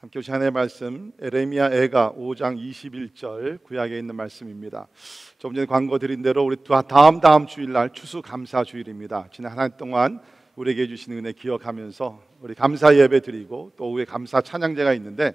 함께 오신 하나님의 말씀 에레미야 애가 5장 21절 구약에 있는 말씀입니다. 조금 전에 광고 드린 대로 우리 다음 다음 주일날 추수 감사 주일입니다. 지난 한 해 동안 우리에게 주신 은혜 기억하면서 우리 감사 예배 드리고 또 오후에 감사 찬양제가 있는데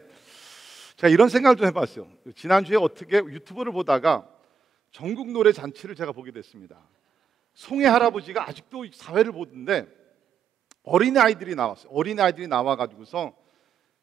제가 이런 생각을 좀 해봤어요. 지난주에 어떻게 유튜브를 보다가 전국 노래 잔치를 제가 보게 됐습니다. 송해 할아버지가 아직도 사회를 보는데 어린 아이들이 나왔어요. 어린 아이들이 나와가지고서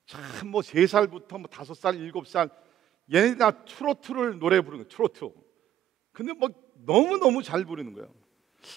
참 뭐 세 살부터 뭐 다섯 살, 일곱 살 얘네들 다 트로트를 노래 부르는 거예요. 트로트. 근데 뭐 너무 너무 잘 부르는 거예요.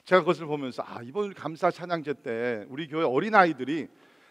제가 그것을 보면서 아 이번 감사 찬양제 때 우리 교회 어린 아이들이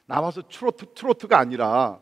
나와서 트로트 트로트가 아니라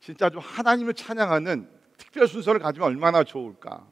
진짜 좀 하나님을 찬양하는 특별 순서를 가지면 얼마나 좋을까.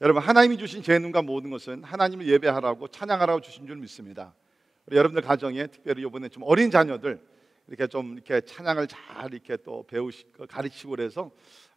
여러분 하나님이 주신 재능과 모든 것은 하나님을 예배하라고 찬양하라고 주신 줄 믿습니다. 여러분들 가정에 특별히 이번에 좀 어린 자녀들 이렇게 좀 이렇게 찬양을 잘 이렇게 또 배우시 가르치고 그래서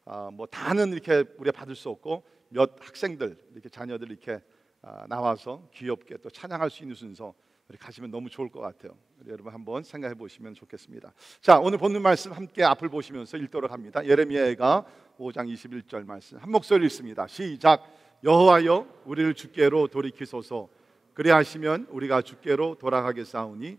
아, 뭐 다는 이렇게 우리가 받을 수 없고 몇 학생들 이렇게 자녀들 이렇게 아, 나와서 귀엽게 또 찬양할 수 있는 순서 우리 가시면 너무 좋을 것 같아요. 여러분 한번 생각해 보시면 좋겠습니다. 자 오늘 본문 말씀 함께 앞을 보시면서 읽도록 합니다. 예레미야가 5장 21절 말씀 한 목소리 읽습니다. 시작 여호와여 우리를 주께로 돌이키소서 그리하시면 우리가 주께로 돌아가겠사오니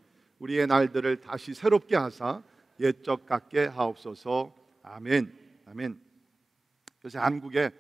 우리의 날들을 다시 새롭게 하사 옛적 같게 하옵소서. 아멘. 아멘. 요새 한국에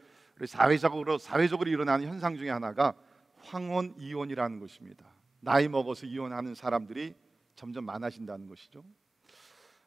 사회적으로 사회적으로 일어나는 현상 중에 하나가 황혼 이혼이라는 것입니다. 나이 먹어서 이혼하는 사람들이 점점 많아진다는 것이죠.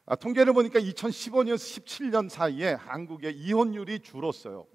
아, 통계를 보니까 2015년에서 17년 사이에 한국의 이혼율이 줄었어요.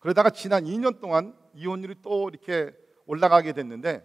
그러다가 지난 2년 동안 이혼율이 또 이렇게 올라가게 됐는데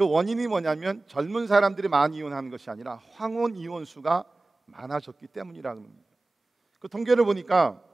그 원인이 뭐냐면 젊은 사람들이 많이 이혼하는 것이 아니라 황혼 이혼 수가 많아졌기 때문이라는 겁니다. 그 통계를 보니까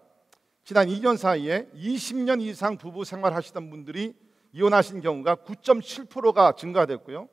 지난 2년 사이에 20년 이상 부부 생활하시던 분들이 이혼하신 경우가 9.7%가 증가됐고요.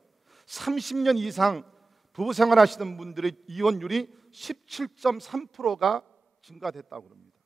30년 이상 부부 생활하시던 분들의 이혼율이 17.3%가 증가됐다고 합니다.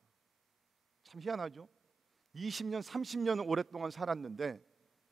참 희한하죠? 20년, 30년을 오랫동안 살았는데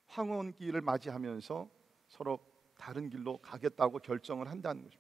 황혼기를 맞이하면서 서로 다른 길로 가겠다고 결정을 한다는 거죠.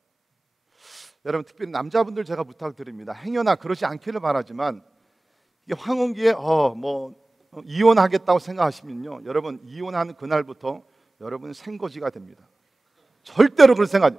여러분 특별히 남자분들 제가 부탁드립니다. 행여나 그러지 않기를 바라지만 이게 황혼기에 어뭐 어, 이혼하겠다고 생각하시면요, 여러분 이혼하는 그날부터 여러분 생거지가 됩니다. 절대로 그런 생각.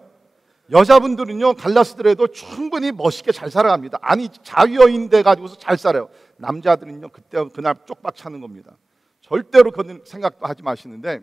여자분들은요 갈라스더라도 충분히 멋있게 잘 살아갑니다. 아니 자유여인 돼 가지고서 잘 살아요. 남자들은요 그때 그날 쪽박 차는 겁니다. 절대로 그런 생각도 하지 마시는데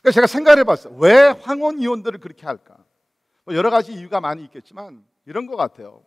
그러니까 제가 생각을 해봤어요. 왜 황혼 이혼들을 그렇게 할까? 뭐 여러 가지 이유가 많이 있겠지만 이런 것 같아요.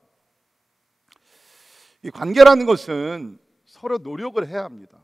이 관계라는 것은 서로 노력을 해야 합니다.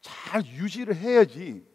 잘 유지를 해야지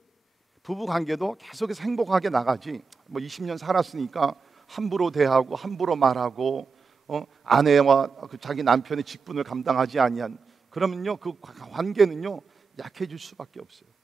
부부 관계도 계속해서 행복하게 나가지. 뭐 20년 살았으니까 함부로 대하고 함부로 말하고 어? 아내와 그 자기 남편의 직분을 감당하지 아니한 그러면요 그 관계는요 약해질 수밖에 없어요.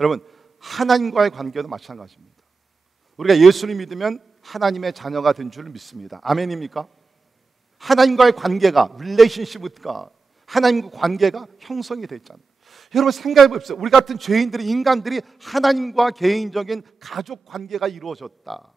여러분 하나님과의 관계도 마찬가지입니다. 우리가 예수를 믿으면 하나님의 자녀가 된줄 믿습니다. 아멘입니까? 하나님과의 관계가 릴레이션십과 하나님과 관계가 형성이 됐잖아요. 여러분 생각해 보십시오. 우리 같은 죄인들이 인간들이 하나님과 개인적인 가족 관계가 이루어졌다.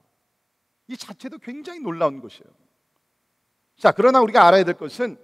이 자체도 굉장히 놀라운 것이에요. 자, 그러나 우리가 알아야 될 것은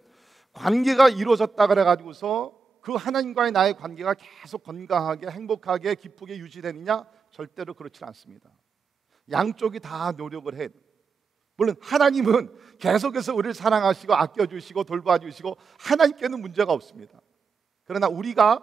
관계가 이루어졌다 그래 가지고서 그 하나님과의 나의 관계가 계속 건강하게 행복하게 기쁘게 유지되느냐? 절대로 그렇지 않습니다. 양쪽이 다 노력을 해. 물론 하나님은 계속해서 우리를 사랑하시고 아껴주시고 돌봐주시고 하나님께는 문제가 없습니다. 그러나 우리가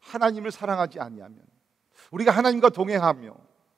하나님을 사랑하지 아니하면 우리가 하나님과 동행하며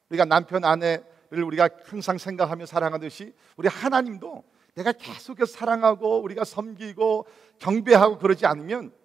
우리가 남편 아내를 우리가 항상 생각하며 사랑하듯이 우리 하나님도 내가 계속해서 사랑하고 우리가 섬기고 경배하고 그러지 않으면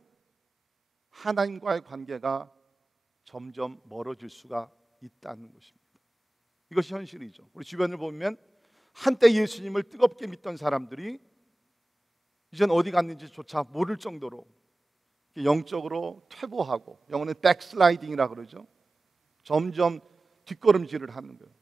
하나님과의 관계가 점점 멀어질 수가 있다는 것입니다. 이것이 현실이죠. 우리 주변을 보면 한때 예수님을 뜨겁게 믿던 사람들이 이젠 어디 갔는지조차 모를 정도로 영적으로 퇴보하고 영어는 백슬라이딩이라 그러죠. 점점 뒷걸음질을 하는 거예요.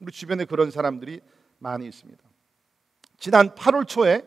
우리 주변에 그런 사람들이 많이 있습니다. 지난 8월 초에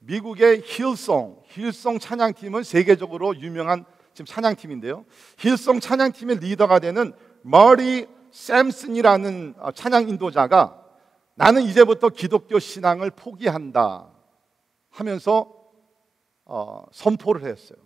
미국의 힐송, 힐송 찬양팀은 세계적으로 유명한 지금 찬양팀인데요. 힐송 찬양팀의 리더가 되는 머리 샘슨이라는 어, 찬양 인도자가 나는 이제부터 기독교 신앙을 포기한다 하면서 어, 선포를 했어요.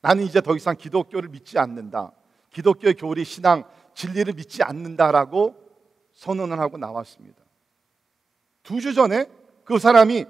나는 이제 더 이상 기독교를 믿지 않는다. 기독교의 교리, 신앙, 진리를 믿지 않는다라고 선언을 하고 나왔습니다. 두 주 전에 그 사람이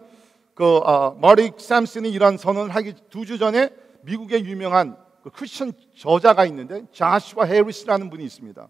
그 어, 머리 샘슨이 이런 선언을 하기 두 주 전에 미국의 유명한 그 크리스천 저자가 있는데 자슈아 해리스라는 분이 있습니다.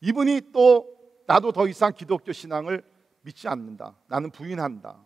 이분이 또 나도 더 이상 기독교 신앙을 믿지 않는다. 나는 부인한다.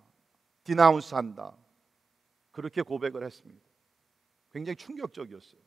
디나운스한다. 그렇게 고백을 했습니다. 굉장히 충격적이었어요.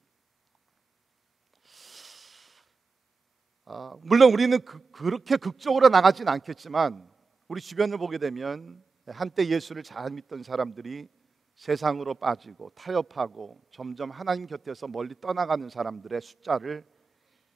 아, 물론 우리는 그, 렇게 극적으로 나가진 않겠지만 우리 주변을 보게 되면 한때 예수를 잘 믿던 사람들이 세상으로 빠지고 타협하고 점점 하나님 곁에서 멀리 떠나가는 사람들의 숫자를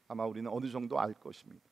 아마 우리는 어느 정도 알 것입니다.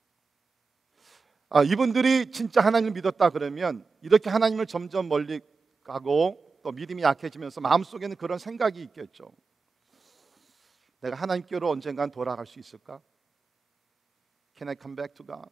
아, 이분들이 진짜 하나님을 믿었다 그러면 이렇게 하나님을 점점 멀리 가고 또 믿음이 약해지면서 마음속에는 그런 생각이 있겠죠. 내가 하나님께로 언젠간 돌아갈 수 있을까? Can I come back to God?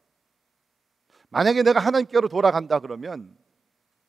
만약에 내가 하나님께로 돌아간다 그러면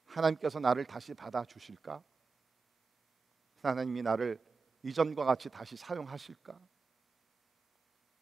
하나님께서 나를 다시 받아 주실까? 하나님이 나를 이전과 같이 다시 사용하실까?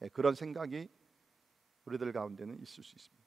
네, 그런 생각이 우리들 가운데는 있을 수 있습니다.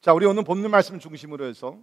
자, 우리 오늘 본문 말씀 중심으로 해서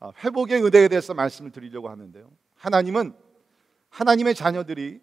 아, 회복의 의대에 대해서 말씀을 드리려고 하는데요. 하나님은 하나님의 자녀들이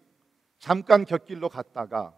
잠깐 곁길로 갔다가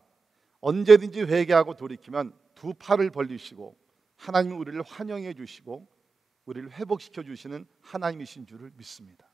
언제든지 회개하고 돌이키면 두 팔을 벌리시고 하나님은 우리를 환영해 주시고 우리를 회복시켜 주시는 하나님이신 줄을 믿습니다.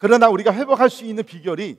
그러나 우리가 회복할 수 있는 비결이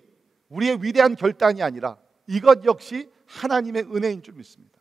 우리의 위대한 결단이 아니라 이것 역시 하나님의 은혜인 줄 믿습니다.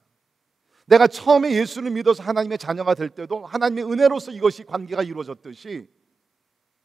내가 처음에 예수를 믿어서 하나님의 자녀가 될 때도 하나님의 은혜로서 이것이 관계가 이루어졌듯이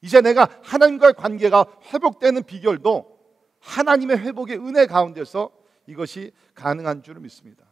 이제 내가 하나님과의 관계가 회복되는 비결도 하나님의 회복의 은혜 가운데서 이것이 가능한 줄을 믿습니다.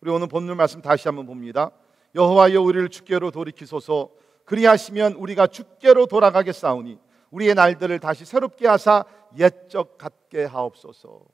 우리 오늘 본문 말씀 다시 한번 봅니다. 여호와여 우리를 주께로 돌이키소서 그리하시면 우리가 주께로 돌아가겠사오니 우리의 날들을 다시 새롭게 하사 옛적 같게 하옵소서.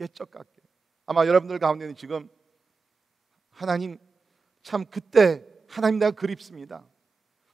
옛적 같게. 아마 여러분들 가운데는 지금 하나님 참 그때 하나님 내가 그립습니다.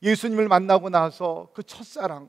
예수님을 만나고 나서 그 첫사랑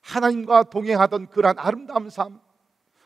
하나님과 동행하던 그러한 아름다운 삶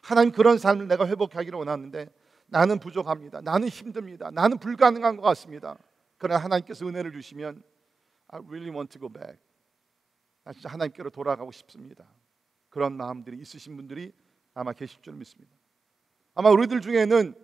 하나님 그런 삶을 내가 회복하기를 원하는데 나는 부족합니다. 나는 힘듭니다. 나는 불가능한 것 같습니다. 그러나 하나님께서 은혜를 주시면 I really want to go back. 나 진짜 하나님께로 돌아가고 싶습니다. 그런 마음들이 있으신 분들이 아마 계실 줄 믿습니다. 아마 우리들 중에는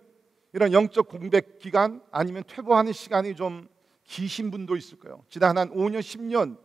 이런 영적 공백 기간 아니면 퇴보하는 시간이 좀 기신 분도 있을 거예요. 지난 한 5년, 10년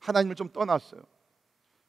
하나님을 좀 떠났어요.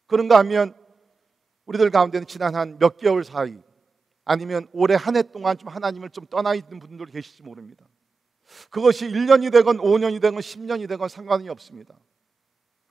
그런가 하면 우리들 가운데는 지난 한 몇 개월 사이 아니면 올해 한 해 동안 좀 하나님을 좀 떠나 있는 분들 계실지 모릅니다. 그것이 1년이 되건 5년이 되건 10년이 되건 상관이 없습니다.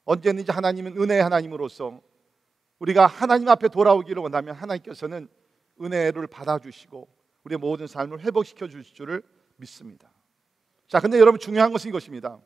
언제든지 하나님은 은혜의 하나님으로서 우리가 하나님 앞에 돌아오기를 원하면 하나님께서는 은혜를 받아주시고 우리의 모든 삶을 회복시켜 주실 줄을 믿습니다. 자, 근데 여러분 중요한 것은 이것입니다.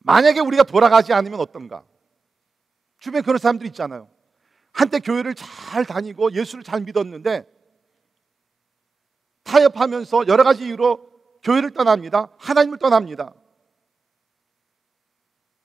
만약에 우리가 돌아가지 않으면 어떤가? 주변에 그런 사람들 있잖아요. 한때 교회를 잘 다니고 예수를 잘 믿었는데 타협하면서 여러 가지 이유로 교회를 떠납니다. 하나님을 떠납니다.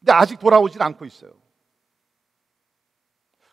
근데 아직 돌아오질 않고 있어요.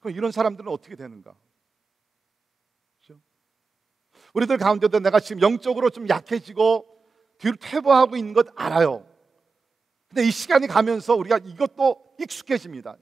그럼 이런 사람들은 어떻게 되는가? 우리들 가운데도 내가 지금 영적으로 좀 약해지고 뒤로 퇴보하고 있는 것 알아요. 근데 이 시간이 가면서 우리가 이것도 익숙해집니다.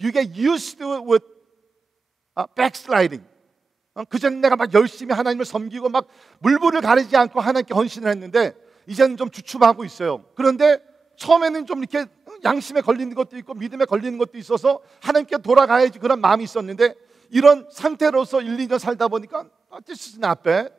You get used with backsliding. 어, 그전 내가 막 열심히 하나님을 섬기고 막 물불을 가리지 않고 하나님께 헌신을 했는데 이제는 좀 주춤하고 있어요. 그런데 처음에는 좀 이렇게 양심에 걸리는 것도 있고 믿음에 걸리는 것도 있어서 하나님께 돌아가야지 그런 마음이 있었는데 이런 상태로서 1, 2년 살다 보니까 this is.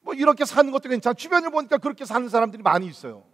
뭐 이렇게 사는 것도 괜찮아. 주변을 보니까 그렇게 사는 사람들이 많이 있어요.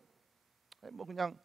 뭐 그냥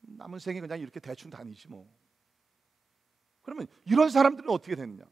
남은 생에 그냥 이렇게 대충 다니지 뭐. 그러면 이런 사람들은 어떻게 되느냐?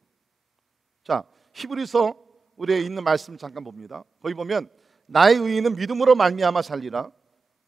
자, 히브리서 우리에 있는 말씀 잠깐 봅니다. 거기 보면 나의 의인은 믿음으로 말미암아 살리라.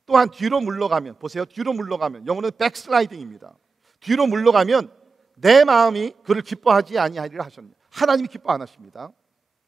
또한 뒤로 물러가면 보세요. 뒤로 물러가면 영어는 백슬라이딩입니다. 뒤로 물러가면 내 마음이 그를 기뻐하지 아니하리라 하셨네. 하나님이 기뻐 안 하십니다.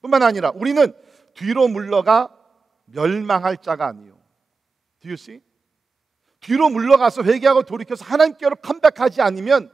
뿐만 아니라 우리는 뒤로 물러가 멸망할 자가 아니요. Do see? 뒤로 물러가서 회개하고 돌이켜서 하나님께로 컴백하지 않으면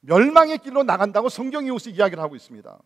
멸망의 길로 나간다고 성경이 여기서 이야기를 하고 있습니다.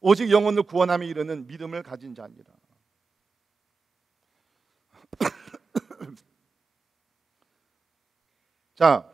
오직 영혼을 구원함에 이르는 믿음을 가진 자입니다. 자,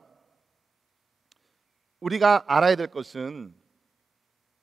우리가 알아야 될 것은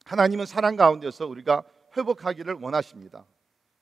하나님은 사랑 가운데서 우리가 회복하기를 원하십니다.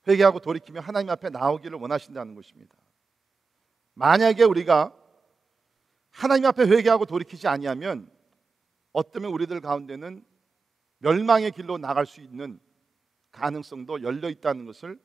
회개하고 돌이키며 하나님 앞에 나오기를 원하신다는 것입니다. 만약에 우리가 하나님 앞에 회개하고 돌이키지 아니하면 어쩌면 우리들 가운데는 멸망의 길로 나갈 수 있는 가능성도 열려 있다는 것을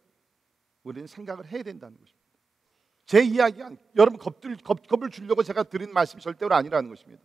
우리는 생각을 해야 된다는 것입니다. 제 이야기가 여러분 겁들, 겁, 겁을 주려고 제가 드린 말씀이 절대로 아니라는 것입니다.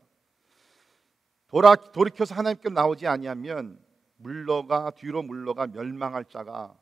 돌아, 돌이켜서 하나님께 나오지 아니하면 물러가 뒤로 물러가 멸망할 자가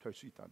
될 수 있다는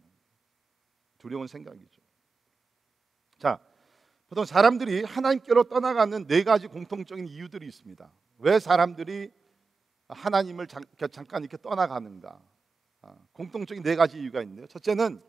두려운 생각이죠. 자, 보통 사람들이 하나님께로 떠나가는 네 가지 공통적인 이유들이 있습니다. 왜 사람들이 하나님을 잠, 깐 이렇게 떠나가는가? 아, 공통적인 네 가지 이유가 있는데요. 첫째는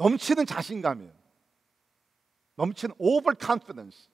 넘치는 자신감이에요. 넘치는 over confidence.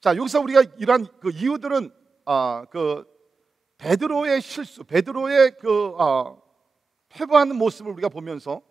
자, 여기서 우리가 이러한 그 이유들은 아, 그 베드로의 실수, 베드로의 그 어, 회부하는 모습을 우리가 보면서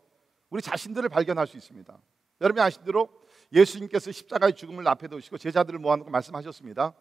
우리 자신들을 발견할 수 있습니다. 여러분이 아신 대로 예수님께서 십자가의 죽음을 앞에 두시고 제자들을 모아놓고 말씀하셨습니다.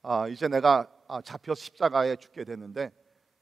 아, 이제 내가 아, 잡혀 십자가에 죽게 되는데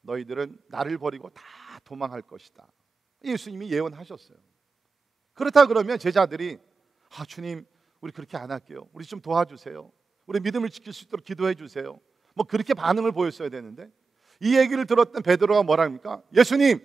너희들은 나를 버리고 다 도망할 것이다. 예수님이 예언하셨어요. 그렇다 그러면 제자들이 아 주님 우리 그렇게 안 할게요. 우리 좀 도와주세요. 우리 믿음을 지킬 수 있도록 기도해 주세요. 뭐 그렇게 반응을 보였어야 되는데 이 얘기를 들었던 베드로가 뭐라 합니까? 예수님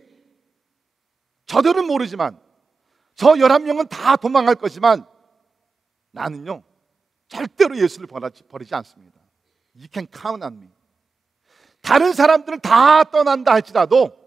저들은 모르지만 저 11명은 다 도망갈 거지만 나는요 절대로 예수를 버리지 않습니다. You can count on me. 다른 사람들은 다 떠난다 할지라도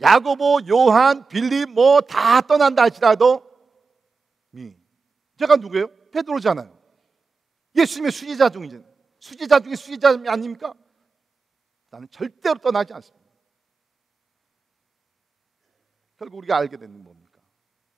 야고보, 요한, 빌립 뭐 다 떠난다 할지라도 미. 제가 누구예요? 베드로잖아요. 예수님의 수제자 중이잖아요. 수제자 중에 수제자 아닙니까? 나는 절대로 떠나지 않습니다. 결국 우리가 알게 되는 뭡니까?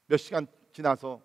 몇 시간 지나서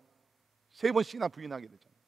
세 번씩이나 부인하게 되잖아요.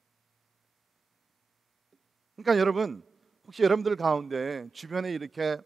그러니까 여러분 혹시 여러분들 가운데 주변에 이렇게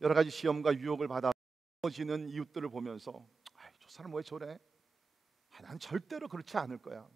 여러 가지 시험과 유혹을 받아 지는 이웃들을 보면서 아, 저 사람 왜 저래? 아, 난 절대로 그렇지 않을 거야.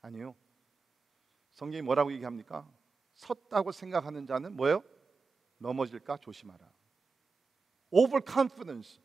아니요. 성경이 뭐라고 얘기합니까? 섰다고 생각하는 자는 뭐예요? 넘어질까 조심하라. over confidence.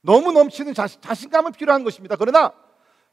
너무 넘치는 자신, 자신감은 필요한 것입니다. 그러나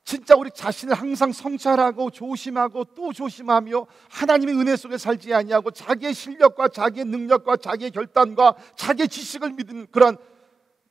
진짜 우리 자신을 항상 성찰하고 조심하고 또 조심하며 하나님의 은혜 속에 살지 아니하고 자기의 실력과 자기의 능력과 자기의 결단과 자기의 지식을 믿는 그런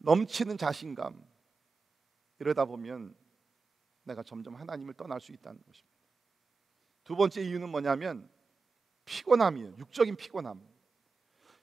넘치는 자신감 이러다 보면 내가 점점 하나님을 떠날 수 있다는 것입니다. 두 번째 이유는 뭐냐면 피곤함이에요. 육적인 피곤함.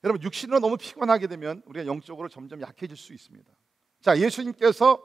여러분 육신으로 너무 피곤하게 되면 우리가 영적으로 점점 약해질 수 있습니다. 자, 예수님께서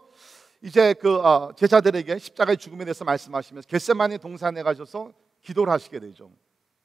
이제 그 어, 제자들에게 십자가의 죽음에 대해서 말씀하시면서 겟세마네 동산에 가셔서 기도를 하시게 되죠.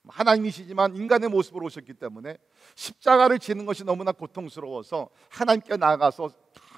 하나님이시지만 인간의 모습으로 오셨기 때문에 십자가를 지는 것이 너무나 고통스러워서 하나님께 나가서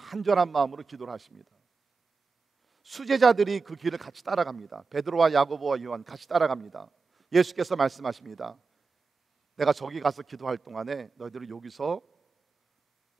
간절한 마음으로 기도를 하십니다. 수제자들이 그 길을 같이 따라갑니다. 베드로와 야고보와 요한 같이 따라갑니다. 예수께서 말씀하십니다. 내가 저기 가서 기도할 동안에 너희들은 여기서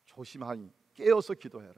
조심하니 깨어서 기도해라.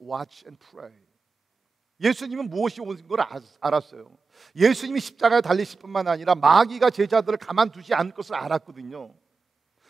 Watch and pray. 예수님은 무엇이 온 걸 알았어요. 예수님이 십자가에 달리실 뿐만 아니라 마귀가 제자들을 가만두지 않을 것을 알았거든요.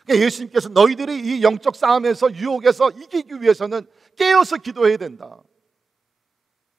그러니까 예수님께서 너희들이 이 영적 싸움에서 유혹에서 이기기 위해서는 깨어서 기도해야 된다.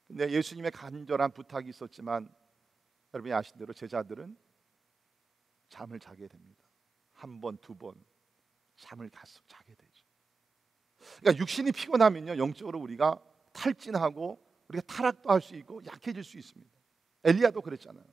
근데 예수님의 간절한 부탁이 있었지만 여러분이 아신 대로 제자들은 잠을 자게 됩니다. 한 번, 두 번 잠을 계속 자게 되죠. 그러니까 육신이 피곤하면요 영적으로 우리가 탈진하고 우리가 타락도 할 수 있고 약해질 수 있습니다. 엘리야도 그랬잖아요.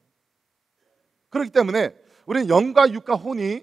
그렇기 때문에 우리는 영과 육과 혼이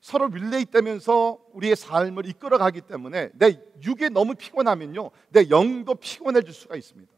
서로 릴레이되면서 우리의 삶을 이끌어가기 때문에 내 육이 너무 피곤하면요 내 영도 피곤해질 수가 있습니다.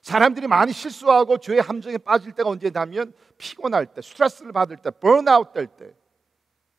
사람들이 많이 실수하고 죄의 함정에 빠질 때가 언제냐면 피곤할 때, 스트레스를 받을 때, 번아웃 될 때.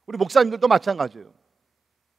우리 목사님들도 마찬가지예요.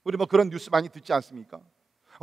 우리 뭐 그런 뉴스 많이 듣지 않습니까?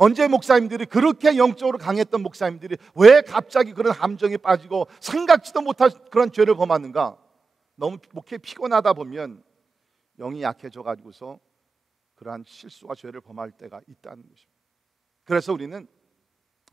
언제 목사님들이 그렇게 영적으로 강했던 목사님들이 왜 갑자기 그런 함정에 빠지고 생각지도 못할 그런 죄를 범하는가? 너무 목회 피곤하다 보면 영이 약해져 가지고서 그러한 실수와 죄를 범할 때가 있다는 것입니다. 그래서 우리는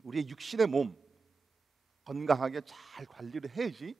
우리의 육신의 몸 건강하게 잘 관리를 해야지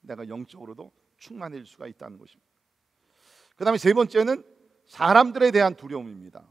내가 영적으로도 충만해질 수가 있다는 것입니다. 그다음에 세 번째는 사람들에 대한 두려움입니다.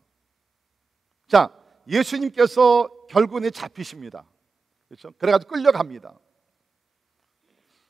자, 예수님께서 결국은 잡히십니다. 그렇죠? 그래가지고 끌려갑니다.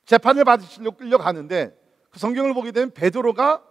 재판을 받으시려고 끌려가는데 그 성경을 보게 되면 베드로가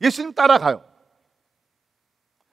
예수님 따라가요.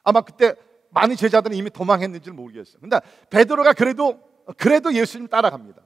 아마 그때 많은 제자들은 이미 도망했는지 모르겠어요. 근데 베드로가 그래도 그래도 예수님 따라갑니다.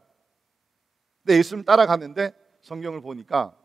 근데 예수님 따라가는데 성경을 보니까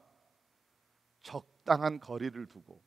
적당한 거리를 두고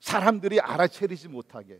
사람들이 알아채리지 못하게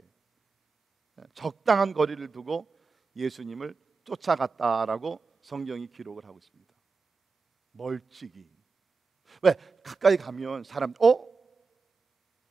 적당한 거리를 두고 예수님을 쫓아갔다라고 성경이 기록을 하고 있습니다. 멀찍이. 왜 가까이 가면 사람 어?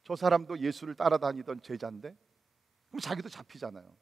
저 사람도 예수를 따라다니던 제자인데 그럼 자기도 잡히잖아요.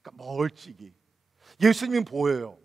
그러니까 멀찍이. 예수님은 보여요.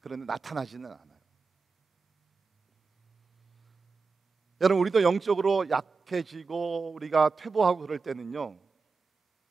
그런데 나타나지는 않아요. 여러분 우리도 영적으로 약해지고 우리가 퇴보하고 그럴 때는요.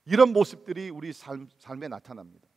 이런 모습들이 우리 삶, 삶에 나타납니다.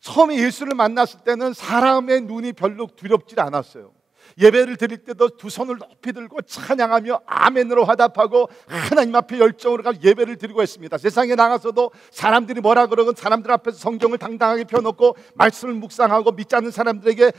처음에 예수를 만났을 때는 사람의 눈이 별로 두렵지 않았어요. 예배를 드릴 때도 두 손을 높이 들고 찬양하며 아멘으로 화답하고 하나님 앞에 열정으로 가 예배를 드리고 했습니다. 세상에 나가서도 사람들이 뭐라 그러건 사람들 앞에서 성경을 당당하게 펴놓고 말씀을 묵상하고 믿지 않는 사람들에게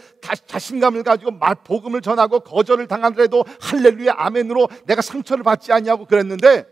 자신감을 가지고 말 복음을 전하고 거절을 당하더라도 할렐루야 아멘으로 내가 상처를 받지 않냐고 그랬는데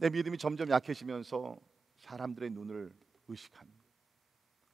내 믿음이 점점 약해지면서 사람들의 눈을 의식합니다.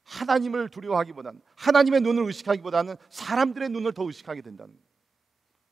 하나님을 두려워하기보다는 하나님의 눈을 의식하기보다는 사람들의 눈을 더 의식하게 된다는.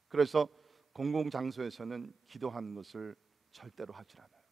그래서 공공 장소에서는 기도하는 것을 절대로 하질 않아요.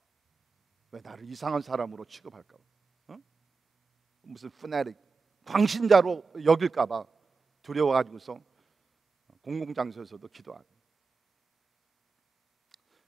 왜 나를 이상한 사람으로 취급할까 봐. 어? 무슨 프나릭 광신자로 여길까 봐 두려워 가지고서 공공 장소에서도 기도 안 해요.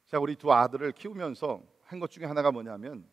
자, 우리 두 아들을 키우면서 한 것 중에 하나가 뭐냐면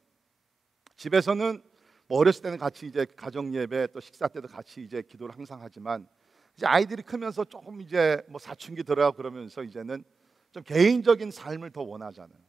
집에서는 뭐 어렸을 때는 같이 이제 가정 예배 또 식사 때도 같이 이제 기도를 항상 하지만 이제 아이들이 크면서 조금 이제 뭐 사춘기 들어가고 그러면서 이제는 좀 개인적인 삶을 더 원하잖아요.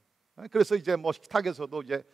그래서 이제 뭐 식탁에서도 이제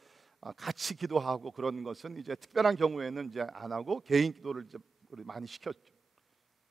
아, 같이 기도하고 그런 것은 이제 특별한 경우에는 이제 안 하고 개인 기도를 이제 많이 시켰죠.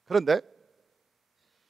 그런데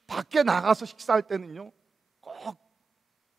밖에 나가서 식사할 때는요 꼭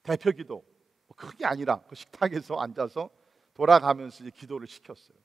대표 기도 뭐 그게 아니라 그 식탁에서 앉아서 돌아가면서 이제 기도를 시켰어요.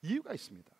이유가 있습니다.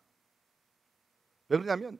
왜 그러냐면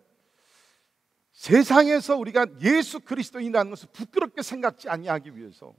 세상에서 우리가 예수 그리스도인이라는 것을 부끄럽게 생각지 아니하기 위해서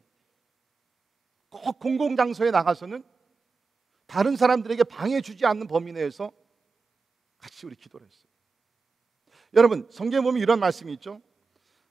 꼭 공공 장소에 나가서는 다른 사람들에게 방해 주지 않는 범위 내에서 같이 우리 기도를 했어요. 여러분 성경에 보면 이런 말씀이 있죠.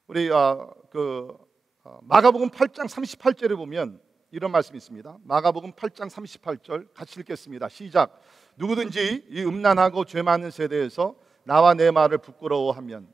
우리 어, 그 어, 마가복음 8장 38절에 보면 이런 말씀이 있습니다. 마가복음 8장 38절 같이 읽겠습니다. 시작. 누구든지 이 음란하고 죄 많은 세대에서 나와 내 말을 부끄러워하면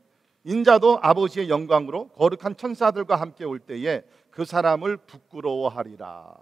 인자도 아버지의 영광으로 거룩한 천사들과 함께 올 때에 그 사람을 부끄러워하리라.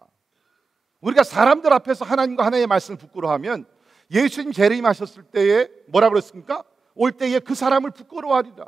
우리가 사람들 앞에서 하나님과 하나님의 말씀을 부끄러워하면 예수님 재림하셨을 때에 뭐라 그랬습니까? 올 때에 그 사람을 부끄러워하리라.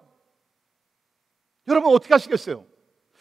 여러분 어떻게 하시겠어요?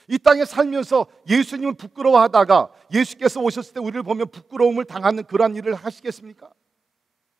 이 땅에 살면서 예수님을 부끄러워하다가 예수께서 오셨을 때 우리를 보면 부끄러움을 당하는 그러한 일을 하시겠습니까?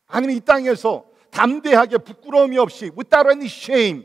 아니면 이 땅에서 담대하게 부끄러움이 없이 without any shame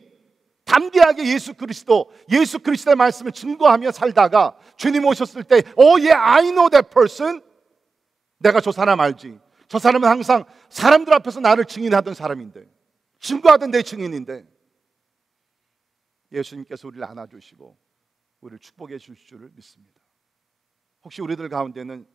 담대하게 예수 그리스도 예수 그리스도의 말씀을 증거하며 살다가 주님 오셨을 때 oh yeah I know that person 내가 저 사람 알지 저 사람은 항상 사람들 앞에서 나를 증인하던 사람인데 증거하던 내 증인인데 예수님께서 우리를 안아주시고 우리를 축복해 주실 줄을 믿습니다 혹시 우리들 가운데는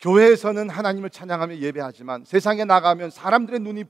교회에서는 하나님을 찬양하며 예배하지만 세상에 나가면 사람들의 눈이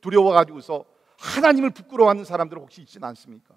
두려워 가지고서 하나님을 부끄러워하는 사람들 혹시 있지는 않습니까?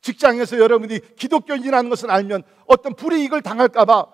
직장에서 여러분이 기독교인이라는 것을 알면 어떤 불이익을 당할까봐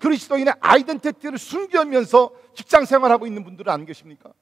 그리스도인의 아이덴티티를 숨기면서 직장 생활하고 있는 분들은 안 계십니까?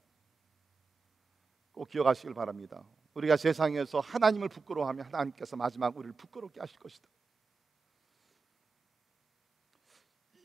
꼭 기억하시길 바랍니다. 우리가 세상에서 하나님을 부끄러워하면 하나님께서 마지막 우리를 부끄럽게 하실 것이다.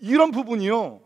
이런 부분이요.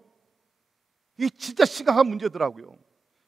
이 진짜 심각한 문제더라고요.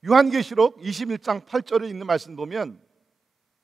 요한계시록 21장 8절에 있는 말씀 보면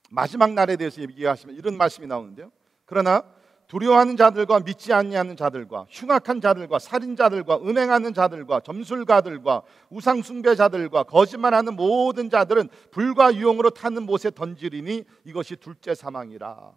마지막 날에 대해서 얘기하시면 이런 말씀이 나오는데요. 그러나 두려워하는 자들과 믿지 아니하는 자들과 흉악한 자들과 살인자들과 음행하는 자들과 점술가들과 우상 숭배자들과 거짓말하는 모든 자들은 불과 유용으로 타는 못에 던지리니 이것이 둘째 사망이라.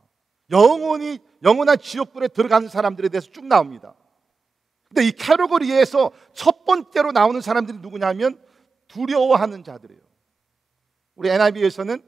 영원히 영원한 지옥불에 들어가는 사람들에 대해서 쭉 나옵니다. 근데 이 캐러거리에서 첫 번째로 나오는 사람들이 누구냐면 두려워하는 자들이에요. 우리 NIV에서는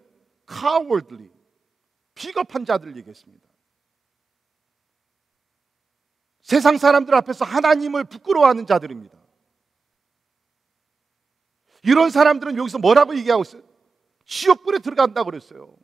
cowardly 비겁한 자들 얘기했습니다. 세상 사람들 앞에서 하나님을 부끄러워하는 자들입니다. 이런 사람들은 여기서 뭐라고 얘기하고 있어요? 지옥불에 들어간다 그랬어요.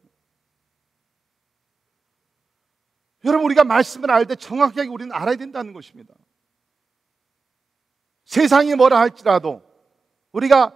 여러분 우리가 말씀을 알 때 정확하게 우리는 알아야 된다는 것입니다. 세상이 뭐라 할지라도 우리가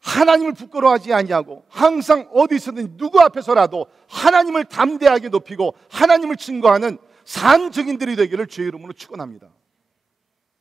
하나님을 부끄러워하지 아니하고 항상 어디서든 누구 앞에서라도 하나님을 담대하게 높이고 하나님을 증거하는 산 증인들이 되기를 주의 이름으로 축원합니다.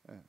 예.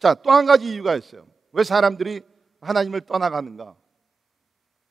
자, 또 한 가지 이유가 있어요. 왜 사람들이 하나님을 떠나가는가?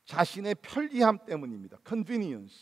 자신의 편리함 때문입니다. convenience.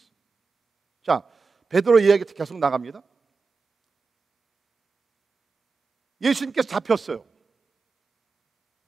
자, 베드로 이야기 계속 나갑니다. 예수님께서 잡혔어요.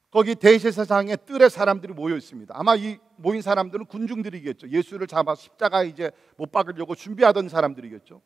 거기 대제사장의 뜰에 사람들이 모여 있습니다. 아마 이 모인 사람들은 군중들이겠죠. 예수를 잡아 십자가 이제 못 박으려고 준비하던 사람들이겠죠.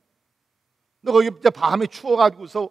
근데 거기 이제 밤에 추워가지고서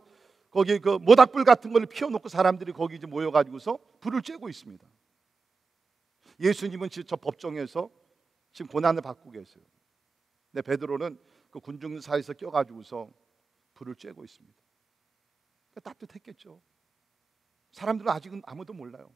거기 그 모닥불 같은 걸 피워놓고 사람들이 거기 이제 모여가지고서 불을 쬐고 있습니다. 예수님은 저 법정에서 지금 고난을 받고 계세요. 근데 베드로는 그 군중 사이에서 껴가지고서 불을 쬐고 있습니다. 그러니까 따뜻했겠죠. 사람들은 아직은 아무도 몰라요.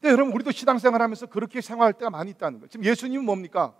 근데 여러분 우리도 신앙생활 하면서 그렇게 생활할 때가 많이 있다는 거예요. 지금 예수님은 뭡니까?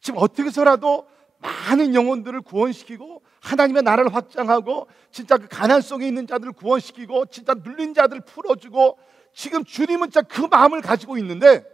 지금 어떻게 해서라도 많은 영혼들을 구원시키고 하나님의 나라를 확장하고 진짜 그 가난 속에 있는 자들을 구원시키고 진짜 눌린 자들을 풀어주고 지금 주님은 진짜 그 마음을 가지고 있는데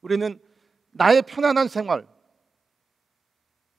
우리는 나의 편안한 생활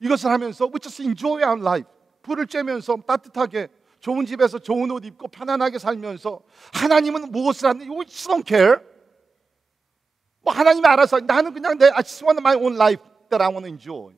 이것을 하면서 we just enjoy our life. 불을 쬐면서 따뜻하게 좋은 집에서 좋은 옷 입고 편안하게 살면서 하나님은 무엇을 하는데? You don't care. 뭐 하나님이 알아서 나는 그냥 내 I just want my own life that I want to enjoy.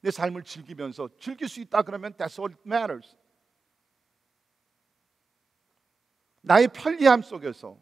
내 삶을 즐기면서 즐길 수 있다 그러면 that's all matters. 나의 편리함 속에서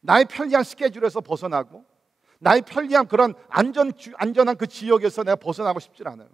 나의 편리한 스케줄에서 벗어나고 나의 편리한 그런 안전 안전한 그 지역에서 내가 벗어나고 싶지 않아요.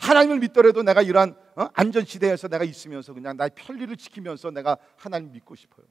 하나님을 믿더라도 내가 이러한 어? 안전 시대에서 내가 있으면서 그냥 나의 편리를 지키면서 내가 하나님 믿고 싶어요.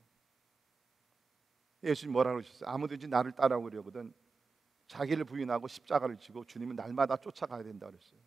예수님 뭐라 그러셨어요? 아무든지 나를 따라오려거든 자기를 부인하고 십자가를 지고 주님은 날마다 쫓아가야 된다 그랬어요.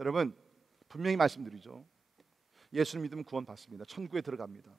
여러분 분명히 말씀드리죠. 예수를 믿으면 구원 받습니다. 천국에 들어갑니다.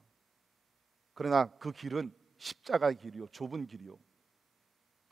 그러나 그 길은 십자가의 길이요, 좁은 길이요.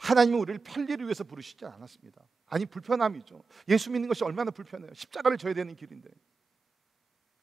하나님은 우리를 편리를 위해서 부르시지 않았습니다. 아니 불편함이죠. 예수 믿는 것이 얼마나 불편해요. 십자가를 져야 되는 길인데.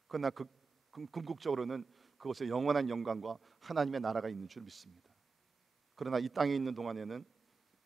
그러나 그, 궁극적으로는 그것에 영원한 영광과 하나님의 나라가 있는 줄 믿습니다. 그러나 이 땅에 있는 동안에는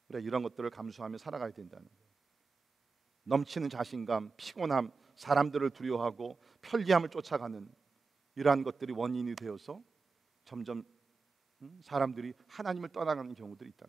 그래 이런 것들을 감수하며 살아가야 된다는 거예요. 넘치는 자신감, 피곤함, 사람들을 두려워하고 편리함을 쫓아가는 이러한 것들이 원인이 되어서 점점 음, 사람들이 하나님을 떠나가는 경우들이 있다.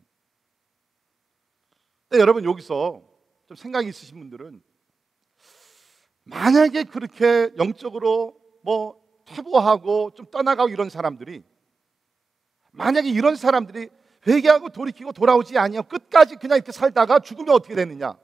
근데 여러분 여기서 좀 생각이 있으신 분들은 만약에 그렇게 영적으로 뭐 퇴보하고 좀 떠나가고 이런 사람들이 만약에 이런 사람들이 회개하고 돌이키고 돌아오지 아니하고 끝까지 그냥 이렇게 살다가 죽으면 어떻게 되느냐?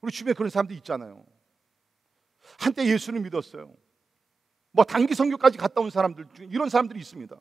우리 주변에 그런 사람들 있잖아요. 한때 예수를 믿었어요. 뭐 단기 성교까지 갔다 온 사람들 중 이런 사람들이 있습니다.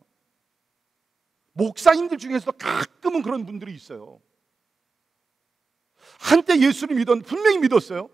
목사님들 중에서도 가끔은 그런 분들이 있어요. 한때 예수를 믿었 분명히 믿었어요.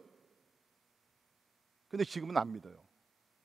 근데 지금은 안 믿어요.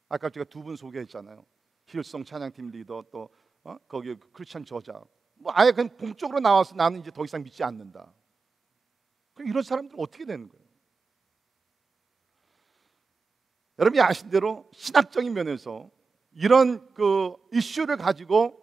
아까 제가 두 분 소개했잖아요. 힐송 찬양팀 리더 또 어? 거기 크리스천 저자. 뭐 아예 그냥 공적으로 나와서 나는 이제 더 이상 믿지 않는다. 그럼 이런 사람들은 어떻게 되는 거예요? 여러분이 아신 대로 신학적인 면에서 이런 그 이슈를 가지고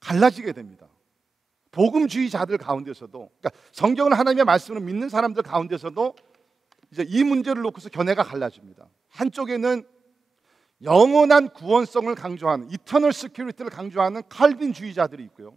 갈라지게 됩니다. 복음주의자들 가운데서도 그러니까 성경을 하나님의 말씀을 믿는 사람들 가운데서도 이제 이 문제를 놓고서 견해가 갈라집니다. 한쪽에는 영원한 구원성을 강조하는 eternal security를 강조하는 칼빈주의자들이 있고요.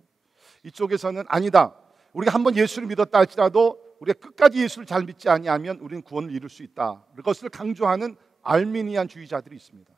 이쪽에서는 아니다. 우리가 한번 예수를 믿었다 할지라도 우리가 끝까지 예수를 잘 믿지 아니하면 우리는 구원을 이룰 수 있다. 그것을 강조하는 알미니안 주의자들이 있습니다.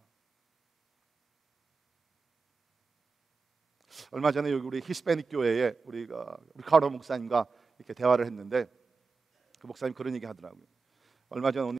얼마 전에 여기 우리 히스패닉 교회에 우리가 우리 카로 목사님과 이렇게 대화를 했는데 그 목사님 그런 얘기 하더라고요. 얼마 전에 오늘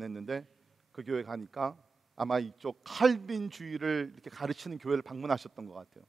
했는데 그 교회 가니까 아마 이쪽 칼빈주의를 이렇게 가르치는 교회를 방문하셨던 것 같아요.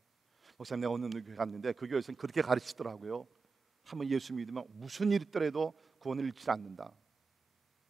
목사님 내가 오늘 교회 갔는데 그 교회에서는 그렇게 가르치더라고요. 한번 예수 믿으면 무슨 일 있더라도 구원을 잃지 않는다.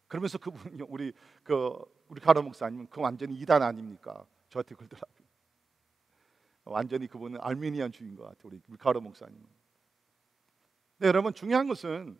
그러면서 그분 우리 그 우리 가로 목사님은 그 완전히 이단 아닙니까? 저한테 그러더라고요. 완전히 그분은 알미니안 주인 것 같아요. 우리 가로 목사님은. 네, 여러분 중요한 것은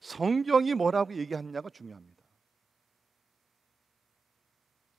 성경이 뭐라고 얘기하느냐가 중요합니다.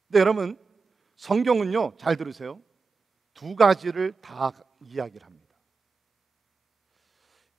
네, 여러분 성경은요 잘 들으세요. 두 가지를 다 이야기를 합니다.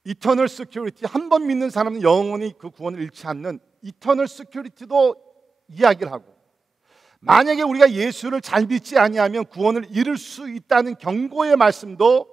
eternal security 한 번 믿는 사람은 영원히 그 구원을 잃지 않는 eternal security도 이야기를 하고 만약에 우리가 예수를 잘 믿지 아니하면 구원을 잃을 수 있다는 경고의 말씀도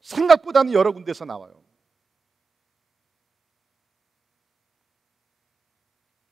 생각보다는 여러 군데서 나와요.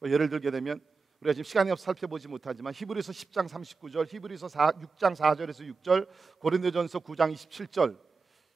뭐 예를 들게 되면 우리가 지금 시간이 없어 살펴보지 못하지만 히브리서 10장 39절, 히브리서 4, 6장 4절에서 6절, 고린도전서 9장 27절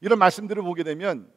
이런 말씀들을 보게 되면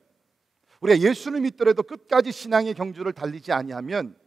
우리가 예수를 믿더라도 끝까지 신앙의 경주를 달리지 아니하면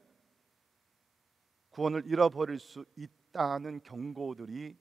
구원을 잃어버릴 수 있다 는 경고들이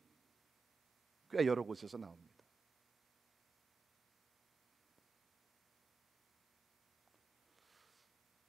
꽤 여러 곳에서 나옵니다.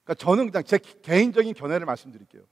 그러니까 저는 그냥 제 개인적인 견해를 말씀드릴게요.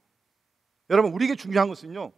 여러분 우리에게 중요한 것은요.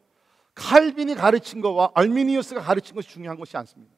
칼빈이 가르친 것과 알미니우스가 가르친 것이 중요한 것이 않습니다.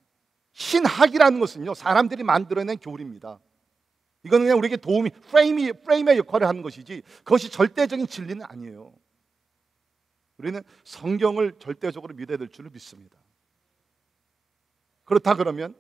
신학이라는 것은요. 사람들이 만들어낸 교리입니다. 이거는 그냥 우리에게 도움이 프레임이 프레임의 역할을 하는 것이지 그것이 절대적인 진리는 아니에요. 우리는 성경을 절대적으로 믿어야 될 줄을 믿습니다. 그렇다 그러면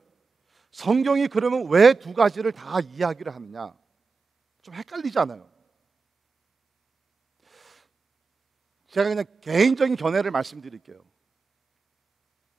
성경이 그러면 왜 두 가지를 다 이야기를 하느냐? 좀 헷갈리잖아요. 제가 그냥 개인적인 견해를 말씀드릴게요.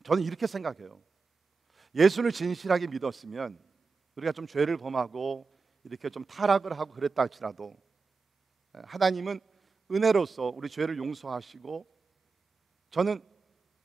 저는 이렇게 생각해요. 예수를 진실하게 믿었으면 우리가 좀 죄를 범하고 이렇게 좀 타락을 하고 그랬다 할지라도 하나님은 은혜로서 우리 죄를 용서하시고 저는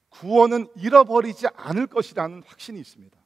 구원은 잃어버리지 않을 것이라는 확신이 있습니다.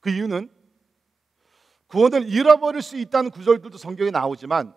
그 이유는 구원을 잃어버릴 수 있다는 구절들도 성경에 나오지만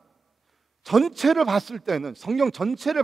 전체를 봤을 때는 성경 전체를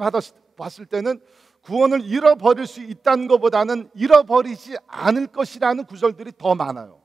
봤을 때는 구원을 잃어버릴 수 있다는 것보다는 잃어버리지 않을 것이라는 구절들이 더 많아요.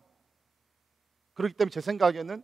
그렇기 때문에 제 생각에는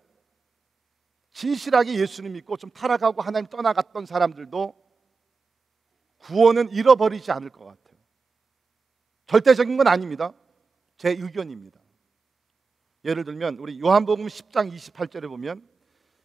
진실하게 예수님 믿고 좀 타락하고 하나님 떠나갔던 사람들도 구원은 잃어버리지 않을 것 같아요. 절대적인 건 아닙니다. 제 의견입니다. 예를 들면 우리 요한복음 10장 28절에 보면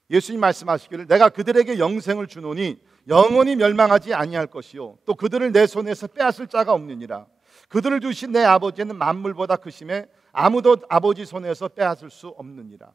예수님 말씀하시기를 내가 그들에게 영생을 주노니 영원히 멸망하지 아니할 것이요 또 그들을 내 손에서 빼앗을 자가 없느니라 그들을 주신 내 아버지는 만물보다 크심에 아무도 아버지 손에서 빼앗을 수 없느니라.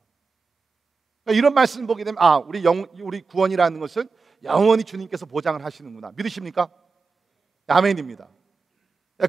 이런 말씀 보게 되면 아 우리 영 우리 구원이라는 것은 영원히 주님께서 보장을 하시는구나 믿으십니까? 아멘입니다.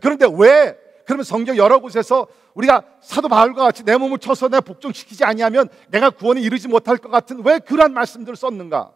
그런데 왜 그러면 성경 여러 곳에서 우리가 사도 바울과 같이 내 몸을 쳐서 내 복종시키지 아니하면 내가 구원에 이르지 못할 것 같은 왜 그러한 말씀들을 썼는가?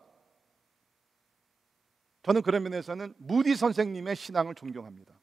저는 그런 면에서는 무디 선생님의 신앙을 존경합니다.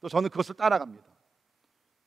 또 저는 그것을 따라갑니다.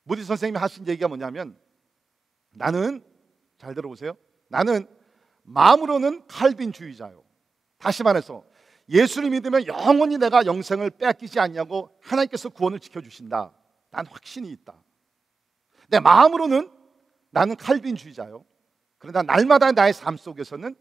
무디 선생님이 하신 얘기가 뭐냐면 나는 잘 들어보세요. 나는 마음으로는 칼빈주의자요. 다시 말해서 예수를 믿으면 영원히 내가 영생을 빼앗기지 않냐고 하나님께서 구원을 지켜주신다. 난 확신이 있다. 내 마음으로는 나는 칼빈주의자요. 그러나 날마다 나의 삶 속에서는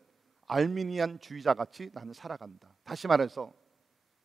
알미니안 주의자 같이 나는 살아간다. 다시 말해서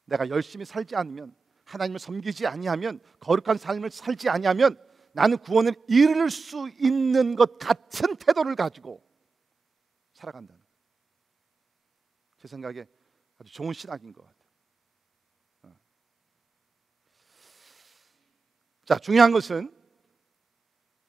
내가 열심히 살지 않으면 하나님을 섬기지 아니하면 거룩한 삶을 살지 아니하면 나는 구원을 이룰 수 있는 것 같은 태도를 가지고 살아간다는 제 생각에 아주 좋은 신학인 것 같아요. 어. 자, 중요한 것은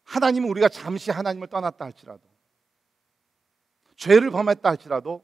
하나님은 우리가 잠시 하나님을 떠났다 할지라도 죄를 범했다 할지라도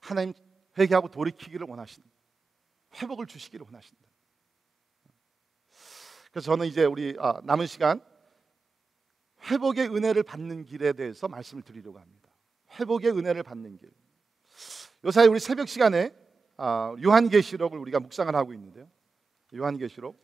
하나님 회개하고 돌이키기를 원하신다. 회복을 주시기를 원하신다. 그래서 저는 이제 우리 아, 남은 시간 회복의 은혜를 받는 길에 대해서 말씀을 드리려고 합니다. 회복의 은혜를 받는 길. 요사이 우리 새벽 시간에 아, 요한계시록을 우리가 묵상을 하고 있는데요. 요한계시록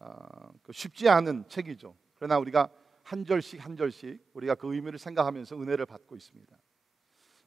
아, 그 쉽지 않은 책이죠. 그러나 우리가 한 절씩 한 절씩 우리가 그 의미를 생각하면서 은혜를 받고 있습니다.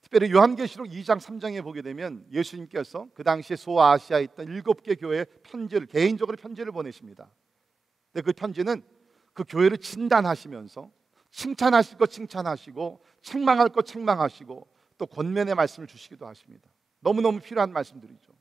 특별히 요한계시록 2장 3장에 보게 되면 예수님께서 그 당시에 소아시아에 있던 일곱 개 교회에 편지를 개인적으로 편지를 보내십니다. 근데 그 편지는 그 교회를 진단하시면서 칭찬하실 것 칭찬하시고 책망할 것 책망하시고 또 권면의 말씀을 주시기도 하십니다. 너무너무 필요한 말씀들이죠.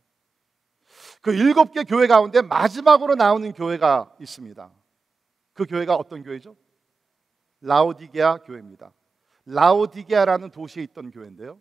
그 일곱 개 교회 가운데 마지막으로 나오는 교회가 있습니다. 그 교회가 어떤 교회죠? 라오디게아 교회입니다. 라오디게아라는 도시에 있던 교회인데요.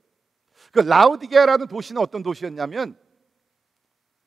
그 라오디게아라는 도시는 어떤 도시였냐면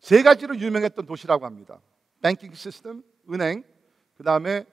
세 가지로 유명했던 도시라고 합니다. banking system, 은행, 그 다음에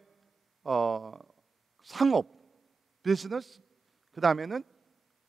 어, 상업, 비즈니스, 그 다음에는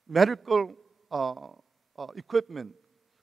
medical 어, 어,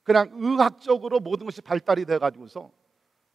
그냥 의학적으로 모든 것이 발달이 돼 가지고서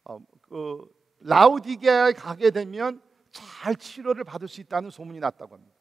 어, 그 라우디게아에 가게 되면 잘 치료를 받을 수 있다는 소문이 났다고 합니다.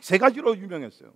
세 가지로 유명했어요.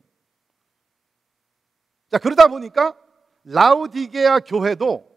자 그러다 보니까 라우디게아 교회도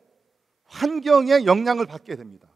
환경에 영향을 받게 됩니다.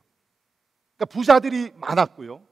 그러니까 부자들이 많았고요.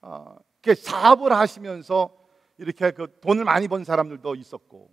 어, 사업을 하시면서 이렇게 그 돈을 많이 번 사람들도 있었고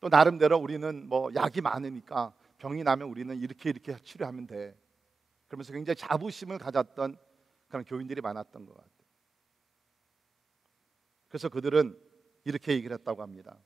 또 나름대로 우리는 뭐 약이 많으니까 병이 나면 우리는 이렇게 이렇게 치료하면 돼. 그러면서 굉장히 자부심을 가졌던 그런 교인들이 많았던 것 같아요. 그래서 그들은 이렇게 얘기를 했다고 합니다.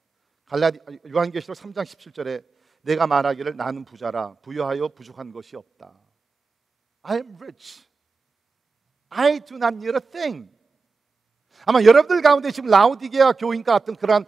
갈라디 요한계시록 3장 17절에 내가 말하기를 나는 부자라 부여하여 부족한 것이 없다. I am rich. I do not need a thing. 아마 여러분들 가운데 지금 라우디게아 교인과 같은 그러한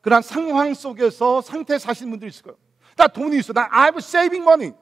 그러한 상황 속에서 상태 사신 분들이 있을 거예요. 나 돈이 있어. 나 I have saving money.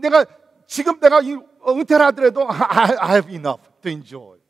내가 지금 내가 이 은퇴를 하더라도 I, I have enough to enjoy.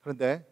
그런데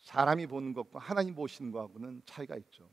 사람이 보는 것과 하나님 보시는 것하고는 차이가 있죠.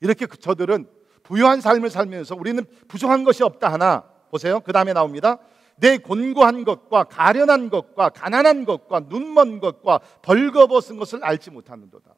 이렇게 그 저들은 부유한 삶을 살면서 우리는 부족한 것이 없다 하나 보세요. 그 다음에 나옵니다. 내 곤고한 것과 가련한 것과 가난한 것과 눈먼 것과 벌거벗은 것을 알지 못하는도다.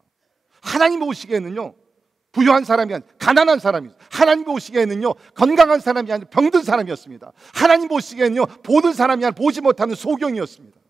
하나님 보시기에는요. 부유한 사람이 아니라 가난한 사람이 하나님 보시기에는요 건강한 사람이 아니라 병든 사람이었습니다. 하나님 보시기에는요 보는 사람이 아니라 보지 못하는 소경이었습니다.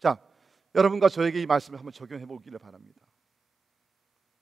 자, 여러분과 저에게 이 말씀을 한번 적용해 보기를 바랍니다.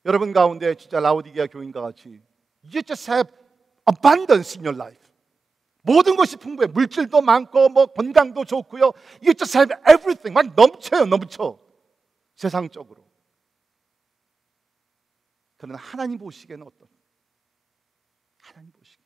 여러분 가운데 진짜 라우디게아 교인과 같이 just have abundance in your life. 모든 것이 풍부해. 물질도 많고 뭐 건강도 좋고요. You just have everything. 막 넘쳐요, 넘쳐. 세상적으로. 그러나 하나님 보시기에는 어떤? 하나님 보시기.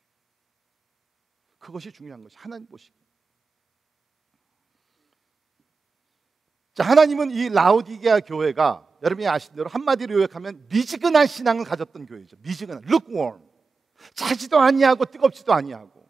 그것이 중요한 것이 하나님 보시기. 자, 하나님은 이 라우디게아 교회가 여러분이 아시는 대로 한마디로 요약하면 미지근한 신앙을 가졌던 교회죠. 미지근한, lukewarm. 차지도 아니하고 뜨겁지도 아니하고.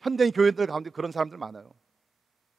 현대인 교회들 가운데 그런 사람들 많아요.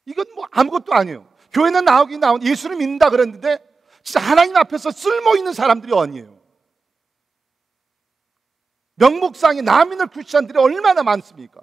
이건 뭐 아무것도 아니에요. 교회는 나오긴 나온 예수를 믿는다 그랬는데 진짜 하나님 앞에서 쓸모 있는 사람들이 아니에요. 명목상의 나미널 크리스천들이 얼마나 많습니까?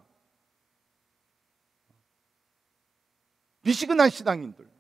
미시근한 신앙인들.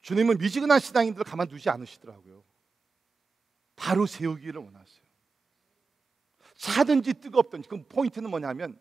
주님은 미지근한 신앙인들을 가만두지 않으시더라고요. 바로 세우기를 원하세요. 차든지 뜨겁든지 그 포인트는 뭐냐면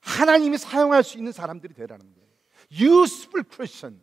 하나님이 사용할 수 있는 사람들이 되라는 거예요. useful Christian.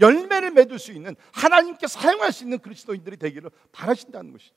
열매를 맺을 수 있는 하나님께 사용할 수 있는 그리스도인들이 되기를 바라신다는 것이죠.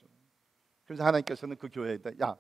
그래서 하나님께서는 그 교회에다 야,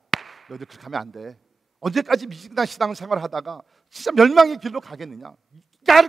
너희들 그렇게 하면 안 돼. 언제까지 미지근한 신앙 생활을 하다가 진짜 멸망의 길로 가겠느냐?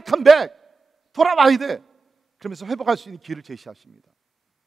come back. 돌아와야 돼. 그러면서 회복할 수 있는 길을 제시하십니다.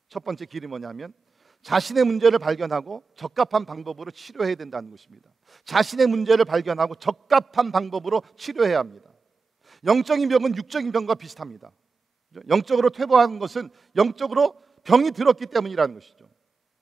첫 번째 길이 뭐냐면 자신의 문제를 발견하고 적합한 방법으로 치료해야 된다는 것입니다. 자신의 문제를 발견하고 적합한 방법으로 치료해야 합니다. 영적인 병은 육적인 병과 비슷합니다. 영적으로 퇴보하는 것은 영적으로 병이 들었기 때문이라는 것이죠.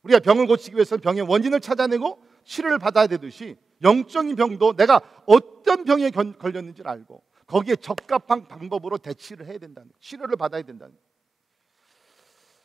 우리가 병을 고치기 위해서는 병의 원인을 찾아내고 치료를 받아야 되듯이 영적인 병도 내가 어떤 병에 걸렸는지를 알고 거기에 적합한 방법으로 대치를 해야 된다는 치료를 받아야 된다는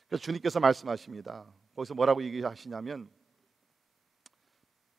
그래서 주님께서 말씀하십니다. 거기서 뭐라고 얘기하시냐면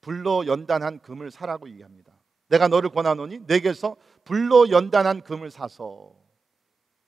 불로 연단한 금을 사라고 얘기합니다. 내가 너를 권하노니 내게서 불로 연단한 금을 사서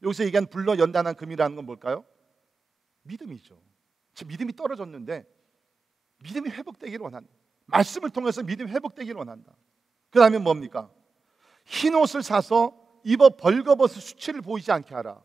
여기서 얘기한 불로 연단한 금이라는 건 뭘까요? 믿음이죠. 제 믿음이 떨어졌는데 믿음이 회복되기를 원한다. 말씀을 통해서 믿음이 회복되기를 원한다. 그 다음에 뭡니까? 흰 옷을 사서 입어 벌거벗은 수치를 보이지 않게 하라.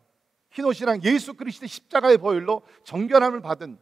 흰 옷이랑 예수 그리스도의 십자가의 보혈로 정결함을 받은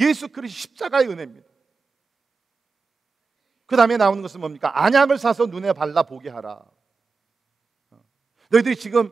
예수 그리스도 십자가의 은혜입니다. 그 다음에 나오는 것은 뭡니까? 안약을 사서 눈에 발라 보게 하라. 너희들이 지금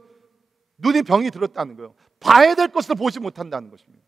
눈이 병이 들었다는 거예요. 봐야 될 것을 보지 못한다는 것입니다.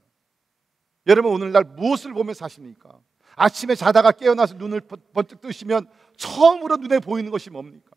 여러분 오늘날 무엇을 보며 사십니까? 아침에 자다가 깨어나서 눈을 번쩍 뜨시면 처음으로 눈에 보이는 것이 뭡니까?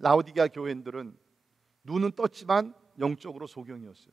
라우디게아 교회인들은 눈은 떴지만 영적으로 소경이었어요.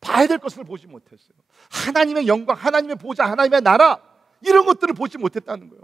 봐야 될 것을 보지 못했어요. 하나님의 영광, 하나님의 보좌, 하나님의 나라 이런 것들을 보지 못했다는 거예요.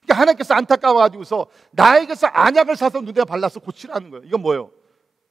그러니까 하나님께서 안타까워 가지고서 나에게서 안약을 사서 눈에 발라서 고치라는 거예요. 이건 뭐예요?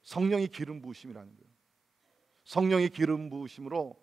성령의 기름 부으심이라는 거예요. 성령의 기름 부으심으로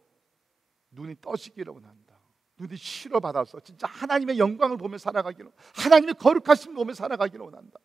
눈이 떠지기를 원한다. 눈이 치료 받아서 진짜 하나님의 영광을 보며 살아가기를 하나님의 거룩하심을 보며 살아가기를 원한다.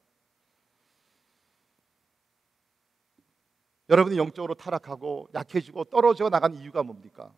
여러분이 영적으로 타락하고 약해지고 떨어져 나간 이유가 뭡니까?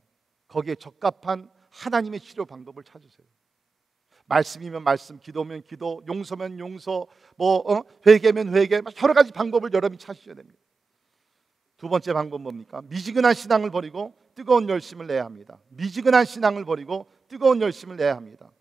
거기에 적합한 하나님의 치료 방법을 찾으세요. 말씀이면 말씀, 기도면 기도, 용서면 용서, 뭐 어? 회개면 회개, 여러 가지 방법을 여러분이 찾으셔야 됩니다. 두 번째 방법 뭡니까? 미지근한 신앙을 버리고 뜨거운 열심을 내야 합니다. 미지근한 신앙을 버리고 뜨거운 열심을 내야 합니다.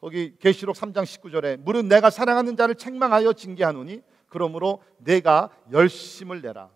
거기 계시록 3장 19절에 물은 내가 사랑하는 자를 책망하여 징계하노니 그러므로 내가 열심을 내라.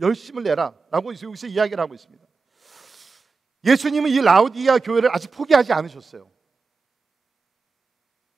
열심을 내라라고 여기서 이야기를 하고 있습니다. 예수님은 이 라우디아 교회를 아직 포기하지 않으셨어요.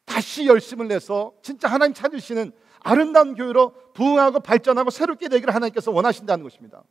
다시 열심을 내서 진짜 하나님 찾으시는 아름다운 교회로 부흥하고 발전하고 새롭게 되기를 하나님께서 원하신다는 것입니다.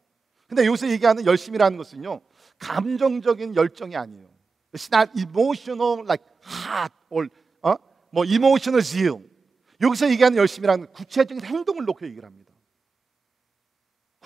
근데 여기서 얘기하는 열심이라는 것은요. 감정적인 열정이 아니에요. It's not emotional like heart or 어? 뭐 emotional zeal. 여기서 얘기하는 열심이라는 구체적인 행동을 놓고 얘기를 합니다.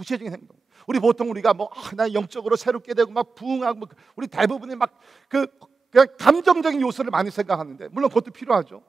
구체적인 행동. 우리 보통 우리가 뭐 아, 영적으로 새롭게 되고 막 부흥하고 뭐 우리 대부분이 막 그 그냥 감정적인 요소를 많이 생각하는데 물론 그것도 필요하죠.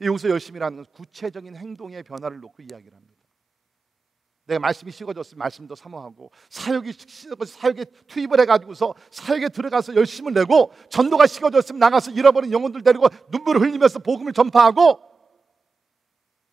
여기서 열심히라는 것은 구체적인 행동의 변화를 놓고 이야기를 합니다. 내가 말씀이 식어졌으면 말씀도 사모하고 사역이 식어서 사역에 투입을 해가지고서 사역에 들어가서 열심을 내고 전도가 식어졌으면 나가서 잃어버린 영혼들 데리고 눈물을 흘리면서 복음을 전파하고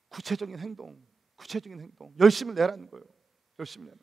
구체적인 행동, 구체적인 행동, 열심을 내라는 거예요. 열심히 내라.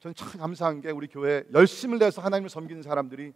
저는 참 감사한 게 우리 교회 열심을 내서 하나님을 섬기는 사람들이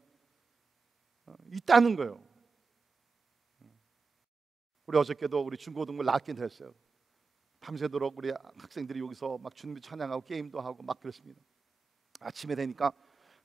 어, 있다는 거예요. 우리 어저께도 우리 중고등부 락긴 했어요. 밤새도록 우리 학생들이 여기서 막 준비 찬양하고 게임도 하고 막 그랬습니다. 아침에 되니까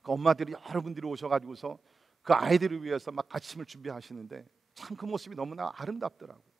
그 엄마들이 여러분들이 오셔가지고서 그 아이들을 위해서 막 아침을 준비하시는데 참 그 모습이 너무나 아름답더라고요.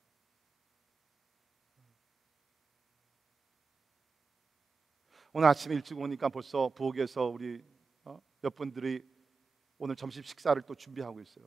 오늘 아침에 일찍 오니까 벌써 부엌에서 우리 어? 몇 분들이 오늘 점심 식사를 또 준비하고 있어요.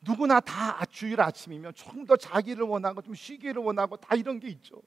누구나 다 주일 아침이면 조금 더 자기를 원하고 좀 쉬기를 원하고 다 이런 게 있죠.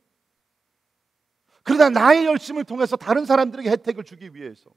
그러나 나의 열심을 통해서 다른 사람들에게 혜택을 주기 위해서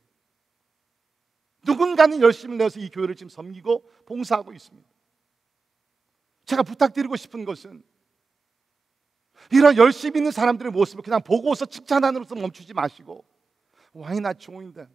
누군가는 열심을 내서 이 교회를 지금 섬기고 봉사하고 있습니다. 제가 부탁드리고 싶은 것은 이런 열심히 있는 사람들의 모습을 그냥 보고서 칭찬하는으로서 멈추지 마시고 join them?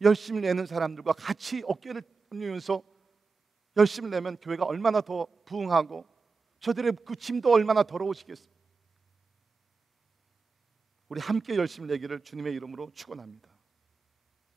열심히 내는 사람들과 같이 어깨를 내면서 열심히 내면 교회가 얼마나 더 부흥하고 저들의 그 짐도 얼마나 더러우시겠습니까? 우리 함께 열심히 내기를 주님의 이름으로 축원합니다.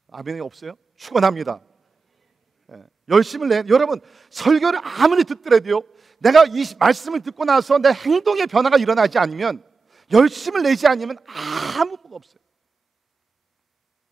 아멘이 없어요? 축원합니다. 네. 열심을 내 여러분 설교를 아무리 듣더라도요 내가 이 말씀을 듣고 나서 내 행동의 변화가 일어나지 않으면 열심을 내지 않으면 아무 뭐가 없어요.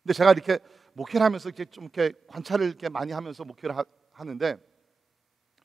근데 제가 이렇게 목회를 하면서 이렇게 좀 이렇게 관찰을 이렇게 많이 하면서 목회를 하, 하는데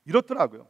이렇더라고요.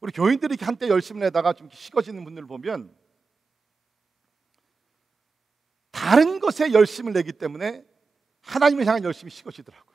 우리 교인들이 한때 열심히 내다가 좀 식어지는 분들 을 보면 다른 것에 열심을 내기 때문에 하나님을 향한 열심이 식어지더라고요.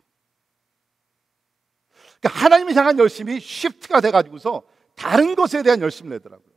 그러니까 하나님을 향한 열심이 쉬프트가 돼가지고서 다른 것에 대한 열심을 내더라고요.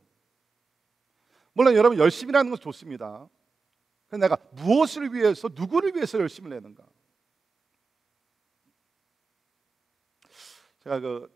물론 여러분 열심이라는 건 좋습니다. 그래서 내가 무엇을 위해서 누구를 위해서 열심을 내는가? 제가 그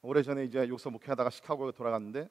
오래전에 이제 욕서 목회하다가 시카고에 돌아갔는데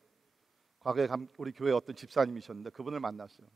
과거에 우리 교회 어떤 집사님이셨는데 그분을 만났어요.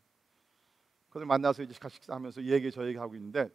그분을 만나서 이제 식사하면서 이 얘기 저 얘기 하고 있는데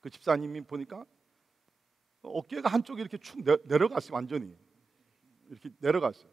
그 집사님이 보니까 어깨가 한쪽이 이렇게 축 내려갔어요 완전히 이렇게 내려갔어요.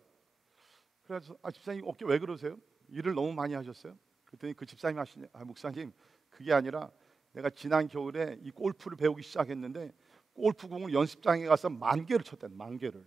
그래서 아 집사님 어깨 왜 그러세요? 일을 너무 많이 하셨어요? 그랬더니 그 집사님 하시냐 아 목사님 그게 아니라 내가 지난 겨울에 이 골프를 배우기 시작했는데 골프공을 연습장에 가서 만 개를 쳤대 만 개를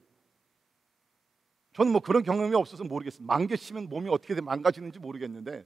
저는 뭐 그런 경험이 없어서 모르겠어요 만 개 치면 몸이 어떻게 망가지는지 모르겠는데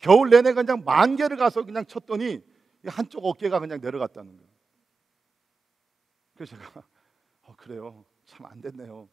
겨울 내내 그냥 만 개를 가서 그냥 쳤더니 한쪽 어깨가 그냥 내려갔다는 거예요 그래서 제가 어, 그래요 참 안 됐네요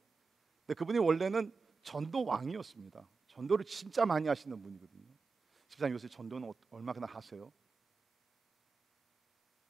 근데 그분이 원래는 전도 왕이었습니다 전도를 진짜 많이 하시는 분이거든요 집사님 요새 전도는 어, 얼마나 하세요?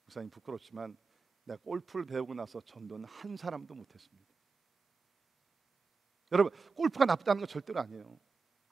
목사님 부끄럽지만 내가 골프를 배우고 나서 전도는 한 사람도 못했습니다. 여러분 골프가 나쁘다는 건 절대로 아니에요.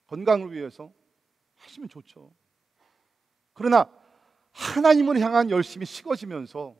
건강을 위해서 하시면 좋죠. 그러나 하나님을 향한 열심이 식어지면서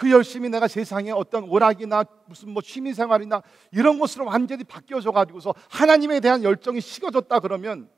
그 열심이 내가 세상에 어떤 오락이나 무슨 뭐 취미 생활이나 이런 것으로 완전히 바뀌어져 가지고서 하나님에 대한 열정이 식어졌다 그러면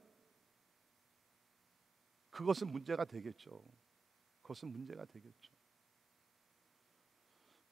그것은 문제가 되겠죠. 그것은 문제가 되겠죠.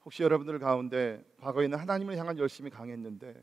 혹시 여러분들 가운데 과거에는 하나님을 향한 열심이 강했는데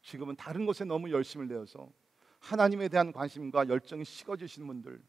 지금은 다른 것에 너무 열심을 내어서 하나님에 대한 관심과 열정이 식어지신 분들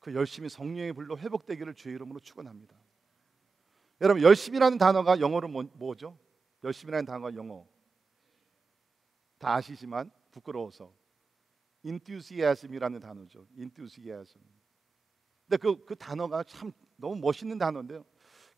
그 열심이 성령의 불로 회복되기를 주의 이름으로 축원합니다. 여러분 열심이라는 단어가 영어로 뭐, 죠 열심이라는 단어가 영어 다 아시지만 부끄러워서 enthusiasm이라는 단어죠. enthusiasm. 근데 그, 그 단어가 참 너무 멋있는 단어인데요.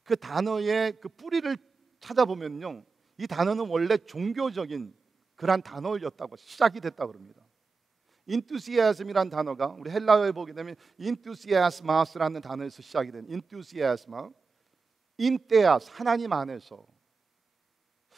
그 단어의 그 뿌리를 찾아보면요. 이 단어는 원래 종교적인 그러한 단어였다고 시작이 됐다 그럽니다. enthusiasm이라는 단어가 우리 헬라어에 보게 되면 enthusiasmas라는 단어에서 시작이 된 enthusiasm, 인테아스 하나님 안에서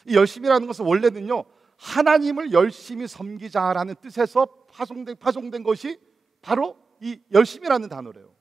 이 열심이라는 것은 원래는요 하나님을 열심히 섬기자라는 뜻에서 파송된 파송된 것이 바로 이 열심이라는 단어래요.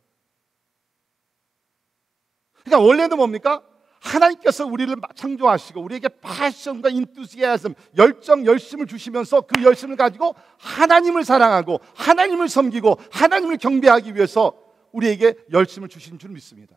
그러니까 원래는 뭡니까? 하나님께서 우리를 창조하시고 우리에게 패션과 인투시애즘, 열정, 열심을 주시면서 그 열심을 가지고 하나님을 사랑하고 하나님을 섬기고 하나님을 경배하기 위해서 우리에게 열심을 주신 줄 믿습니다.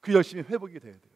그 열심이 회복이 돼야 돼요.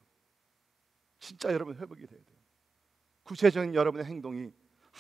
진짜 여러분 회복이 돼야 돼요. 구체적인 여러분의 행동이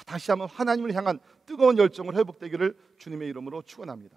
다시 한번 하나님을 향한 뜨거운 열정을 회복되기를 주님의 이름으로 축원합니다.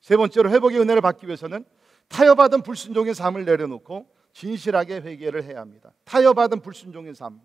세 번째로 회복의 은혜를 받기 위해서는 타협받은 불순종의 삶을 내려놓고 진실하게 회개를 해야 합니다. 타협받은 불순종의 삶.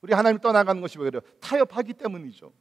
우리 하나님 떠나가는 것이 왜 그래요? 타협하기 때문이죠.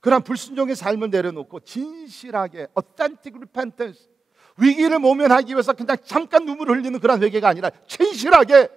그런 불순종의 삶을 내려놓고 진실하게 authentic repentance 위기를 모면하기 위해서 그냥 잠깐 눈물을 흘리는 그런 회개가 아니라 진실하게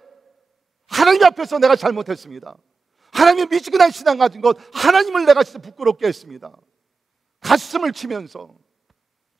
하나님 앞에서 내가 잘못했습니다. 하나님의 미지근한 신앙 가진 것 하나님을 내가 진짜 부끄럽게 했습니다. 가슴을 치면서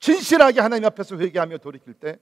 진실하게 하나님 앞에서 회개하며 돌이킬 때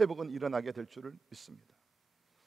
회복은 일어나게 될 줄을 믿습니다.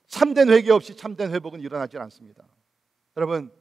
참된 회개 없이 참된 회복은 일어나지 않습니다. 여러분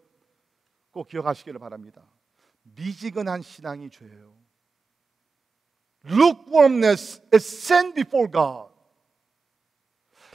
꼭 기억하시기를 바랍니다. 미지근한 신앙이 죄예요. Lukewarmness is sin before God.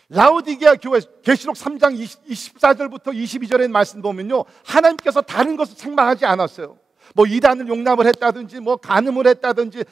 라우디게아 교회 계시록 3장 24절부터 22절의 말씀 보면요. 하나님께서 다른 것을 책망하지 않았어요. 뭐 이단을 용납을 했다든지 뭐 간음을 했다든지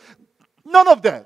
none of that.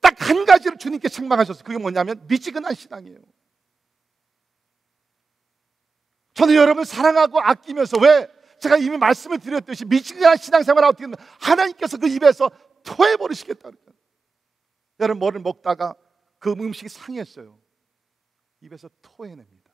딱 한 가지를 주님께 책망하셨어요. 그게 뭐냐면 미지근한 신앙이에요. 저는 여러분 사랑하고 아끼면서 왜 제가 이미 말씀을 드렸듯이 미지근한 신앙생활을 어떻게 하면 하나님께서 그 입에서 토해 버리시겠다 그래요. 여러분 뭐를 먹다가 그 음식이 상했어요. 입에서 토해냅니다.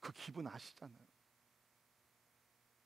그 기분 아시잖아요.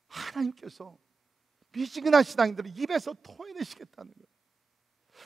하나님께서 미지근한 신앙인들을 입에서 토해내시겠다는 거예요.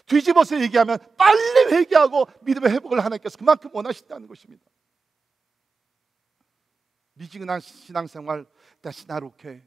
뒤집어서 얘기하면 빨리 회개하고 믿음의 회복을 하나님께서 그만큼 원하신다는 것입니다. 미지근한 신앙생활 다시 나롭게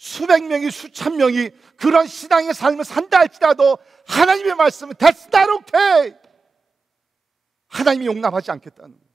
수백 명이 수천 명이 그런 신앙의 삶을 산다 할지라도 하나님의 말씀은 not okay. 하나님이 용납하지 않겠다는 거예요.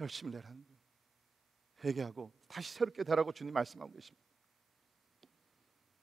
열심히 내라는 거예요. 회개하고 다시 새롭게 되라고 주님 말씀하고 계십니다.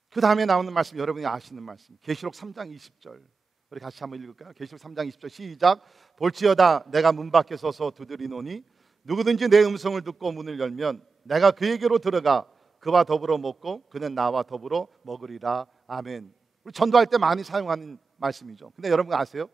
그 다음에 나오는 말씀 여러분이 아시는 말씀 계시록 3장 20절 우리 같이 한번 읽을까요? 계시록 3장 20절 시작 볼지어다 내가 문 밖에 서서 두드리노니 누구든지 내 음성을 듣고 문을 열면 내가 그에게로 들어가 그와 더불어 먹고 그는 나와 더불어 먹으리라 아멘 우리 전도할 때 많이 사용하는 말씀이죠 근데 여러분 아세요?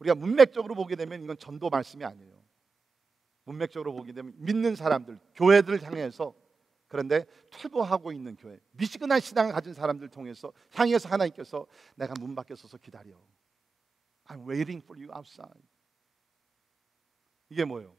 우리가 문맥적으로 보게 되면 이건 전도 말씀이 아니에요 문맥적으로 보게 되면 믿는 사람들 교회들을 향해서 그런데 퇴보하고 있는 교회, 미지근한 신앙을 가진 사람들 통해서 향해서 하나님께서 내가 문 밖에 서서 기다려. I'm waiting for you outside. 이게 뭐예요?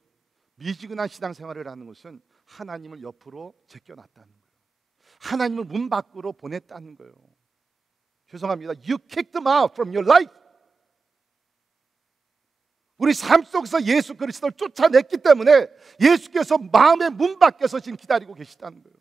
미지근한 신앙 생활을 하는 것은 하나님을 옆으로 제껴놨다는 거예요. 하나님을 문 밖으로 보냈다는 거예요. 죄송합니다. You kicked them out from your life. 우리 삶 속에서 예수 그리스도를 쫓아냈기 때문에 예수께서 마음의 문 밖에서 지금 기다리고 계시다는 거예요.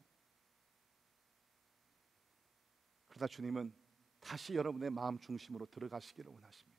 그러다 주님은 다시 여러분의 마음 중심으로 들어가시기를 원하십니다.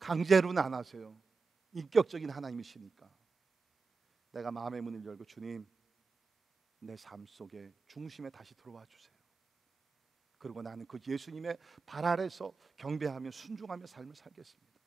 강제로는 안 하세요. 인격적인 하나님이시니까. 내가 마음의 문을 열고 주님 내 삶 속에 중심에 다시 들어와 주세요. 그리고 나는 그 예수님의 발 아래서 경배하며 순종하며 삶을 살겠습니다.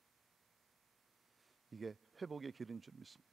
이게 회복의 길인 줄 믿습니다.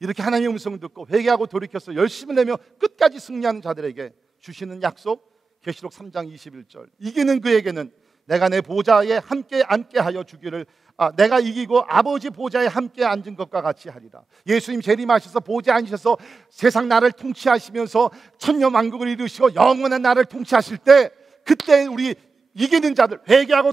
이렇게 하나님의 음성을 듣고 회개하고 돌이켜서 열심을 내며 끝까지 승리하는 자들에게 주시는 약속 계시록 3장 21절 이기는 그에게는 내가 내 보좌에 함께 앉게 하여 주기를 아, 내가 이기고 아버지 보좌에 함께 앉은 것과 같이 하리라. 예수님 재림하셔서 보좌에 앉으셔서 세상 나를 통치하시면서 천년 왕국을 이루시고 영원한 나를 통치하실 때 그때 우리 이기는 자들 회개하고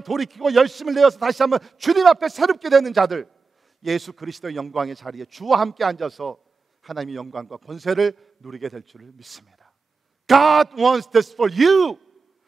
돌이키고 열심을 내어서 다시 한번 주님 앞에 새롭게 되는 자들 예수 그리스도의 영광의 자리에 주와 함께 앉아서 하나님의 영광과 권세를 누리게 될 줄을 믿습니다. God wants this for you.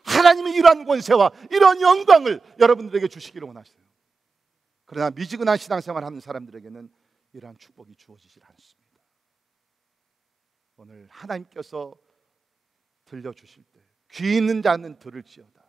하나님이 이러한 권세와 이런 영광을 여러분들에게 주시기를 원하세요. 그러나 미지근한 신앙생활 하는 사람들에게는 이러한 축복이 주어지질 않습니다. 오늘 하나님께서 들려주실 때 귀 있는 자는 들을지어다.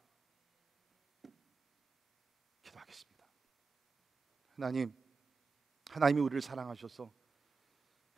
기도하겠습니다. 하나님 하나님이 우리를 사랑하셔서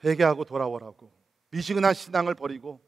회개하고 돌아오라고 미지근한 신앙을 버리고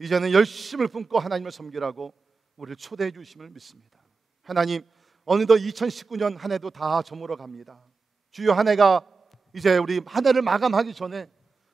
이제는 열심을 품고 하나님을 섬기라고 우리를 초대해 주심을 믿습니다. 하나님 어느덧 2019년 한 해도 다 저물어 갑니다. 주여 한 해가 이제 우리 한 해를 마감하기 전에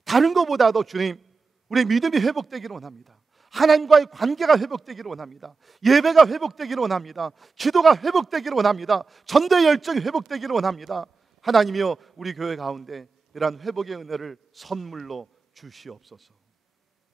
다른 것보다도 주님 우리 믿음이 회복되기를 원합니다. 하나님과의 관계가 회복되기를 원합니다. 예배가 회복되기를 원합니다. 기도가 회복되기를 원합니다. 전대 열정이 회복되기를 원합니다. 하나님이여 우리 교회 가운데 이러한 회복의 은혜를 선물로 주시옵소서.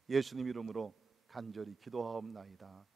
예수님 이름으로 간절히 기도하옵나이다.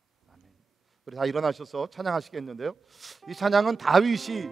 우리 다 일어나셔서 찬양하시겠는데요. 이 찬양은 다윗이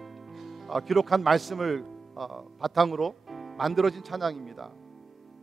아, 기록한 말씀을 아, 바탕으로 만들어진 찬양입니다.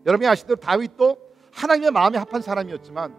여러분이 아시듯 다윗도 하나님의 마음에 합한 사람이었지만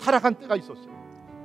타락한 때가 있었어요.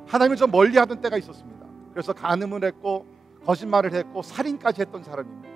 하나님을 좀 멀리하던 때가 있었습니다. 그래서 간음을 했고 거짓말을 했고 살인까지 했던 사람입니다.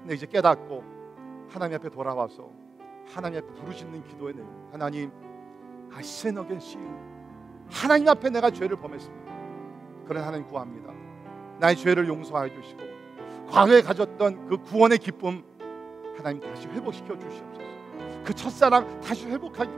근데 이제 깨닫고 하나님 앞에 돌아와서 하나님 앞에 부르짖는 기도의 내용. 하나님, I sin against you. 하나님 앞에 내가 죄를 범했습니다. 그런 하나님 구합니다. 나의 죄를 용서하여 주시고 과거에 가졌던 그 구원의 기쁨 하나님 다시 회복시켜 주시옵소서. 그 첫사랑 다시 회복하기.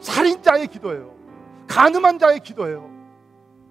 살인자의 기도예요. 가늠한 자의 기도예요.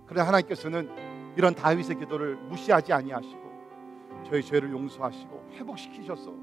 그러나 하나님께서는 이런 다윗의 기도를 무시하지 아니하시고 저희 죄를 용서하시고 회복시키셔서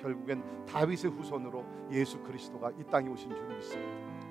결국엔 다윗의 후손으로 예수 그리스도가 이 땅에 오신 줄 믿습니다.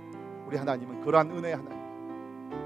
우리 하나님은 그러한 은혜의 하나님.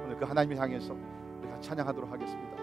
오늘 그 하나님을 향해서 우리가 찬양하도록 하겠습니다.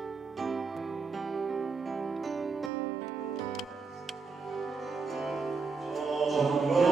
주시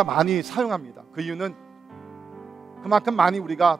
시대보다 많이 사용합니다. 그 이유는 그만큼 많이 우리가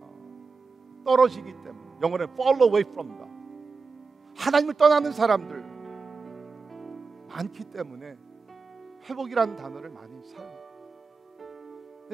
어, 떨어지기 때문에 영어로 fall away from God 하나님을 떠나는 사람들 많기 때문에 회복이라는 단어를 많이 사용해요.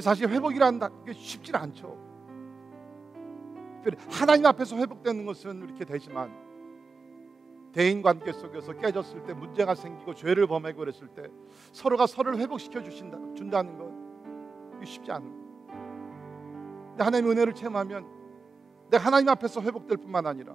사실 회복이라는 게 쉽지 않죠. 하나님 앞에서 회복되는 것은 이렇게 되지만 대인 관계 속에서 깨졌을 때 문제가 생기고 죄를 범하고 그랬을 때 서로가 서로를 회복시켜 주신다 준다는 건 쉽지 않은. 근데 하나님의 은혜를 체험하면 내가 하나님 앞에서 회복될 뿐만 아니라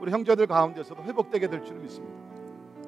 우리 형제들 가운데서도 회복되게 될 줄 믿습니다.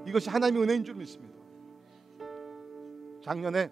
이것이 하나님의 은혜인 줄 믿습니다. 작년에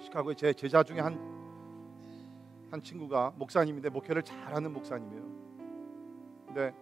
시카고에 제 제자 중에 한, 한 친구가 목사님인데 목회를 잘하는 목사님이에요. 근데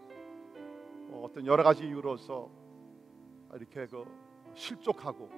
어, 어떤 여러 가지 이유로서 이렇게 그 실족하고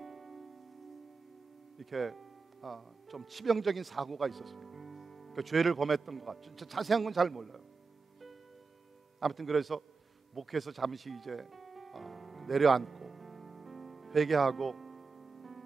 이렇게 아, 좀 치명적인 사고가 있었습니다. 그 죄를 범했던 것 같죠. 자세한 건 잘 몰라요. 아무튼 그래서 목회에서 잠시 이제 어, 내려앉고 회개하고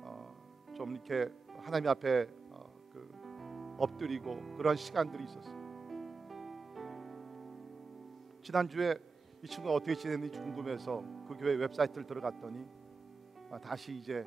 어, 좀 이렇게 하나님 앞에 어, 그 엎드리고 그런 시간들이 있었어요. 지난 주에 이 친구가 어떻게 지냈는지 궁금해서 그 교회 웹사이트를 들어갔더니 아, 다시 이제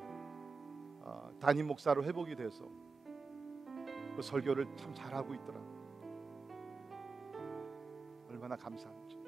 어, 담임 목사로 회복이 돼서 그 설교를 참 잘하고 있더라. 얼마나 감사한지.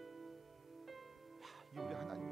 이 우리 하나님.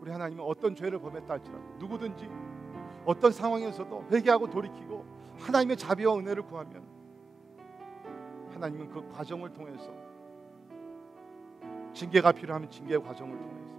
우리 하나님은 어떤 죄를 범했다 할지라도 누구든지 어떤 상황에서도 회개하고 돌이키고 하나님의 자비와 은혜를 구하면 하나님은 그 과정을 통해서 징계가 필요하면 징계의 과정을 통해서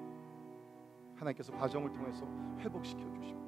하나님께서 과정을 통해서 회복시켜 주십니다.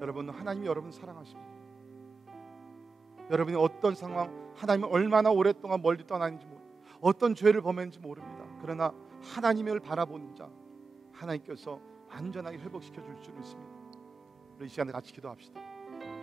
여러분 하나님이 여러분 사랑하십니다. 여러분이 어떤 상황 하나님을 얼마나 오랫동안 멀리 떠나는지 모르 어떤 죄를 범했는지 모릅니다. 그러나 하나님을 바라보는 자 하나님께서 완전하게 회복시켜 줄 줄 믿습니다. 우리 이 시간에 같이 기도합시다.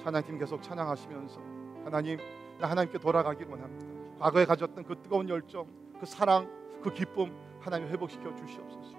찬양팀 계속 찬양하시면서 하나님 나 하나님께 돌아가길 원합니다. 과거에 가졌던 그 뜨거운 열정, 그 사랑, 그 기쁨 하나님 회복시켜 주시옵소서.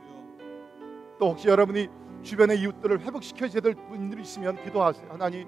또 혹시 여러분이 주변의 이웃들을 회복시켜야 될 분들이 있으면 기도하세요. 하나님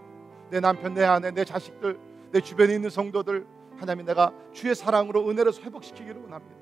내 남편, 내 아내, 내 자식들, 내 주변에 있는 성도들 하나님 내가 주의 사랑으로 은혜로 회복시키기를 원합니다.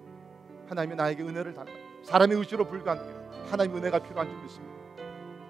하나님이 나에게 은혜를 달라. 사람의 의지로 불가능해. 하나님 은혜가 필요한 줄 믿습니다.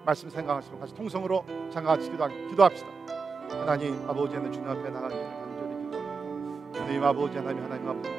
말씀 생각하시고 같이 통성으로 장같이 기도 기도합시다. 하나님 아버지 하나님 주님 앞에 나가기를 간절히 기도합니다. 주님 아버지 하나님 하나님 아버지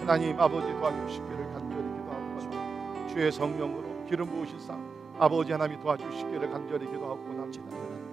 하나님 아버지 도와주시기를 간절히 기도합니다. 주의 성령으로 기름 부으시사 아버지 하나님 도와주시기를 간절히 기도하고 합니다.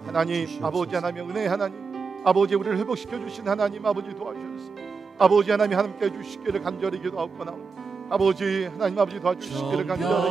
하나님 아버지 하나님 은혜 하나님 아버지 우리를 회복시켜 주신 하나님 아버지 도와주셔서 아버지 하나님 함께 주시기를 간절히 기도하고 나옵니다. 아버지 하나님 아버지 도와주시기를 간절히 기도하고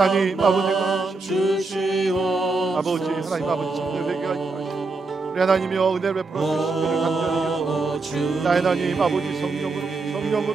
하나님 아버지 도와주시옵소서 아버지 하나님 아버지 회개가 있다 우리 하나님이여 은혜를 베풀어 주시기를 간절히 기도하고 나의 하나님 아버지 성령으로 성령으로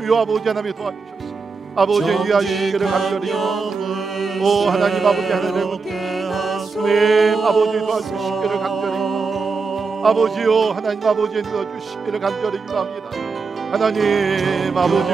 주여 아버지 하나님 도와주셔서 아버지 위하시기를 간절히 오 하나님 아버지 하나님 주님 아버지 도와주시기를 간절히 아버지요 하나님 아버지 도와주시기를 간절히 기도합니다. 하나님 아버지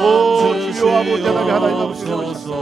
도와주시오 주여 아버지 하나님 하나님 아버지 도와주시오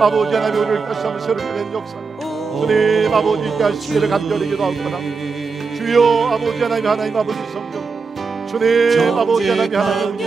아버지 하나님 우리를 다시 한번 새롭게 된 역사. 주님 아버지 하시기를 간절히 기도하옵니다 주여 아버지 하나님 하나님 아버지 성령 주님 아버지 하나님 하나님.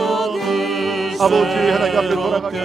아버지 하나님 앞에 돌아가게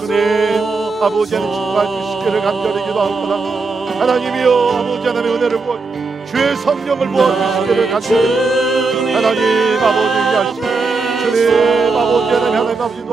주님 아버지 하나님 축복해 주시기를 간절히 기도하옵니다. 하나님이여 아버지 하나님의 은혜를 부어 주의 성령을 부어 주시기를 간절히. 하나님 아버지 위하시고 주님 아버지 하나님 하나님 아버지 도와주시고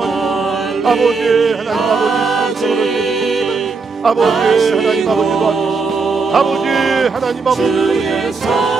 아버지 하나님 아버지 성령으로 주시고 아버지 하나님 아버지 도와주시고 아버지 하나님 아버지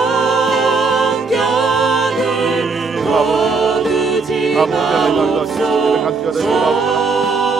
아버지 아버지 하나님 아버지 도와주시기를 간절히 기도하옵니다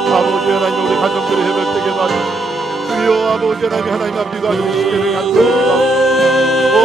아버지 하나님 우리 가정들이 회복되게 도와주시고 주여 아버지 하나님 하나님 아버지 도와주시기를 간절히 기도하옵니다. 오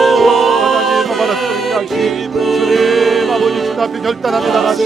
하나님 아버지 주님 아버지 주님 앞에 결단하며 나가는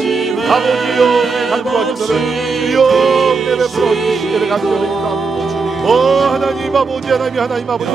아버지여 간구하시더를 주여 내배 풀어 주시기를 간절히 기도합니다. 오 하나님 아버지 하나님 하나님 아버지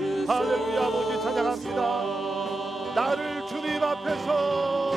할렐루야 아버지 찬양합니다. 나를 주님 앞에서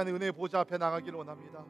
시간에 은혜 보좌 앞에 나가기를 원합니다.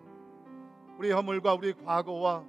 우리 허물과 우리 과거와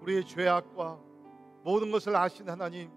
우리의 죄악과 모든 것을 아신 하나님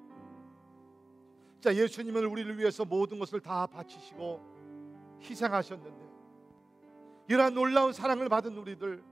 자 예수님은 우리를 위해서 모든 것을 다 바치시고 희생하셨는데 이러한 놀라운 사랑을 받은 우리들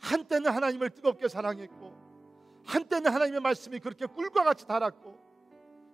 한때는 하나님을 뜨겁게 사랑했고 한때는 하나님의 말씀이 그렇게 꿀과 같이 달았고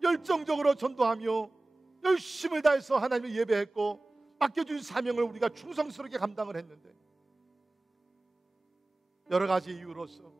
열정적으로 전도하며 열심을 다해서 하나님을 예배했고 맡겨준 사명을 우리가 충성스럽게 감당을 했는데 여러 가지 이유로서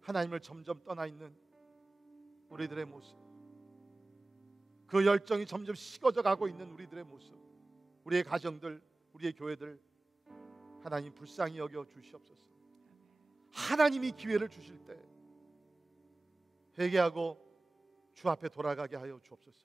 하나님을 점점 떠나 있는 우리들의 모습 그 열정이 점점 식어져 가고 있는 우리들의 모습 우리의 가정들 우리의 교회들 하나님 불쌍히 여겨 주시옵소서 하나님이 기회를 주실 때 회개하고 주 앞에 돌아가게 하여 주옵소서.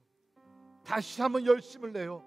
다시 한번 열심을 내어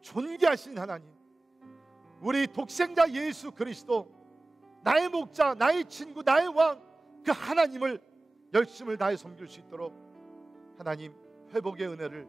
존귀하신 하나님, 우리 독생자 예수 그리스도, 나의 목자, 나의 친구, 나의 왕, 그 하나님을 열심을 다해 섬길 수 있도록 하나님 회복의 은혜를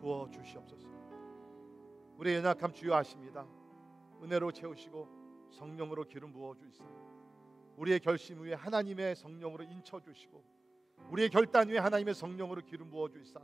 부어 주시옵소서. 우리 연약함 주여 아십니다. 은혜로 채우시고 성령으로 기름 부어 주시옵소서. 우리의 결심 위에 하나님의 성령으로 인쳐 주시고 우리의 결단 위에 하나님의 성령으로 기름 부어 주시사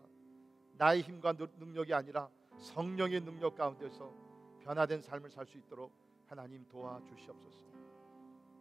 나의 힘과 능력이 아니라 성령의 능력 가운데서 변화된 삶을 살 수 있도록 하나님 도와 주시옵소서.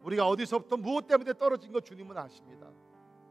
우리가 어디서부터 무엇 때문에 떨어진 것 주님은 아십니다.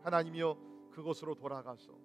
하나님이여 그곳으로 돌아가서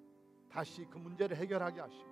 다시 그 문제를 해결하게 하시고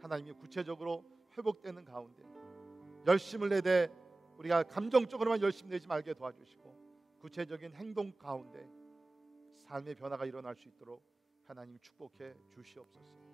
하나님이 구체적으로 회복되는 가운데 열심을 내되 우리가 감정적으로만 열심 내지 말게 도와주시고 구체적인 행동 가운데 삶의 변화가 일어날 수 있도록 하나님 축복해 주시옵소서.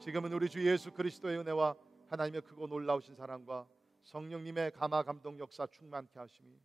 지금은 우리 주 예수 그리스도의 은혜와 하나님의 크고 놀라우신 사랑과 성령님의 감화 감동 역사 충만케 하심이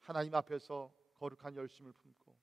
하나님 앞에서 거룩한 열심을 품고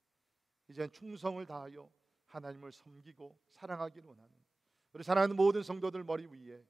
이젠 충성을 다하여 하나님을 섬기고 사랑하기를 원하는 우리 사랑하는 모든 성도들 머리 위에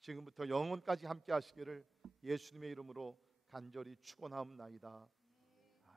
지금부터 영원까지 함께 하시기를 예수님의 이름으로 간절히 축원하옵나이다.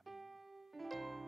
아멘.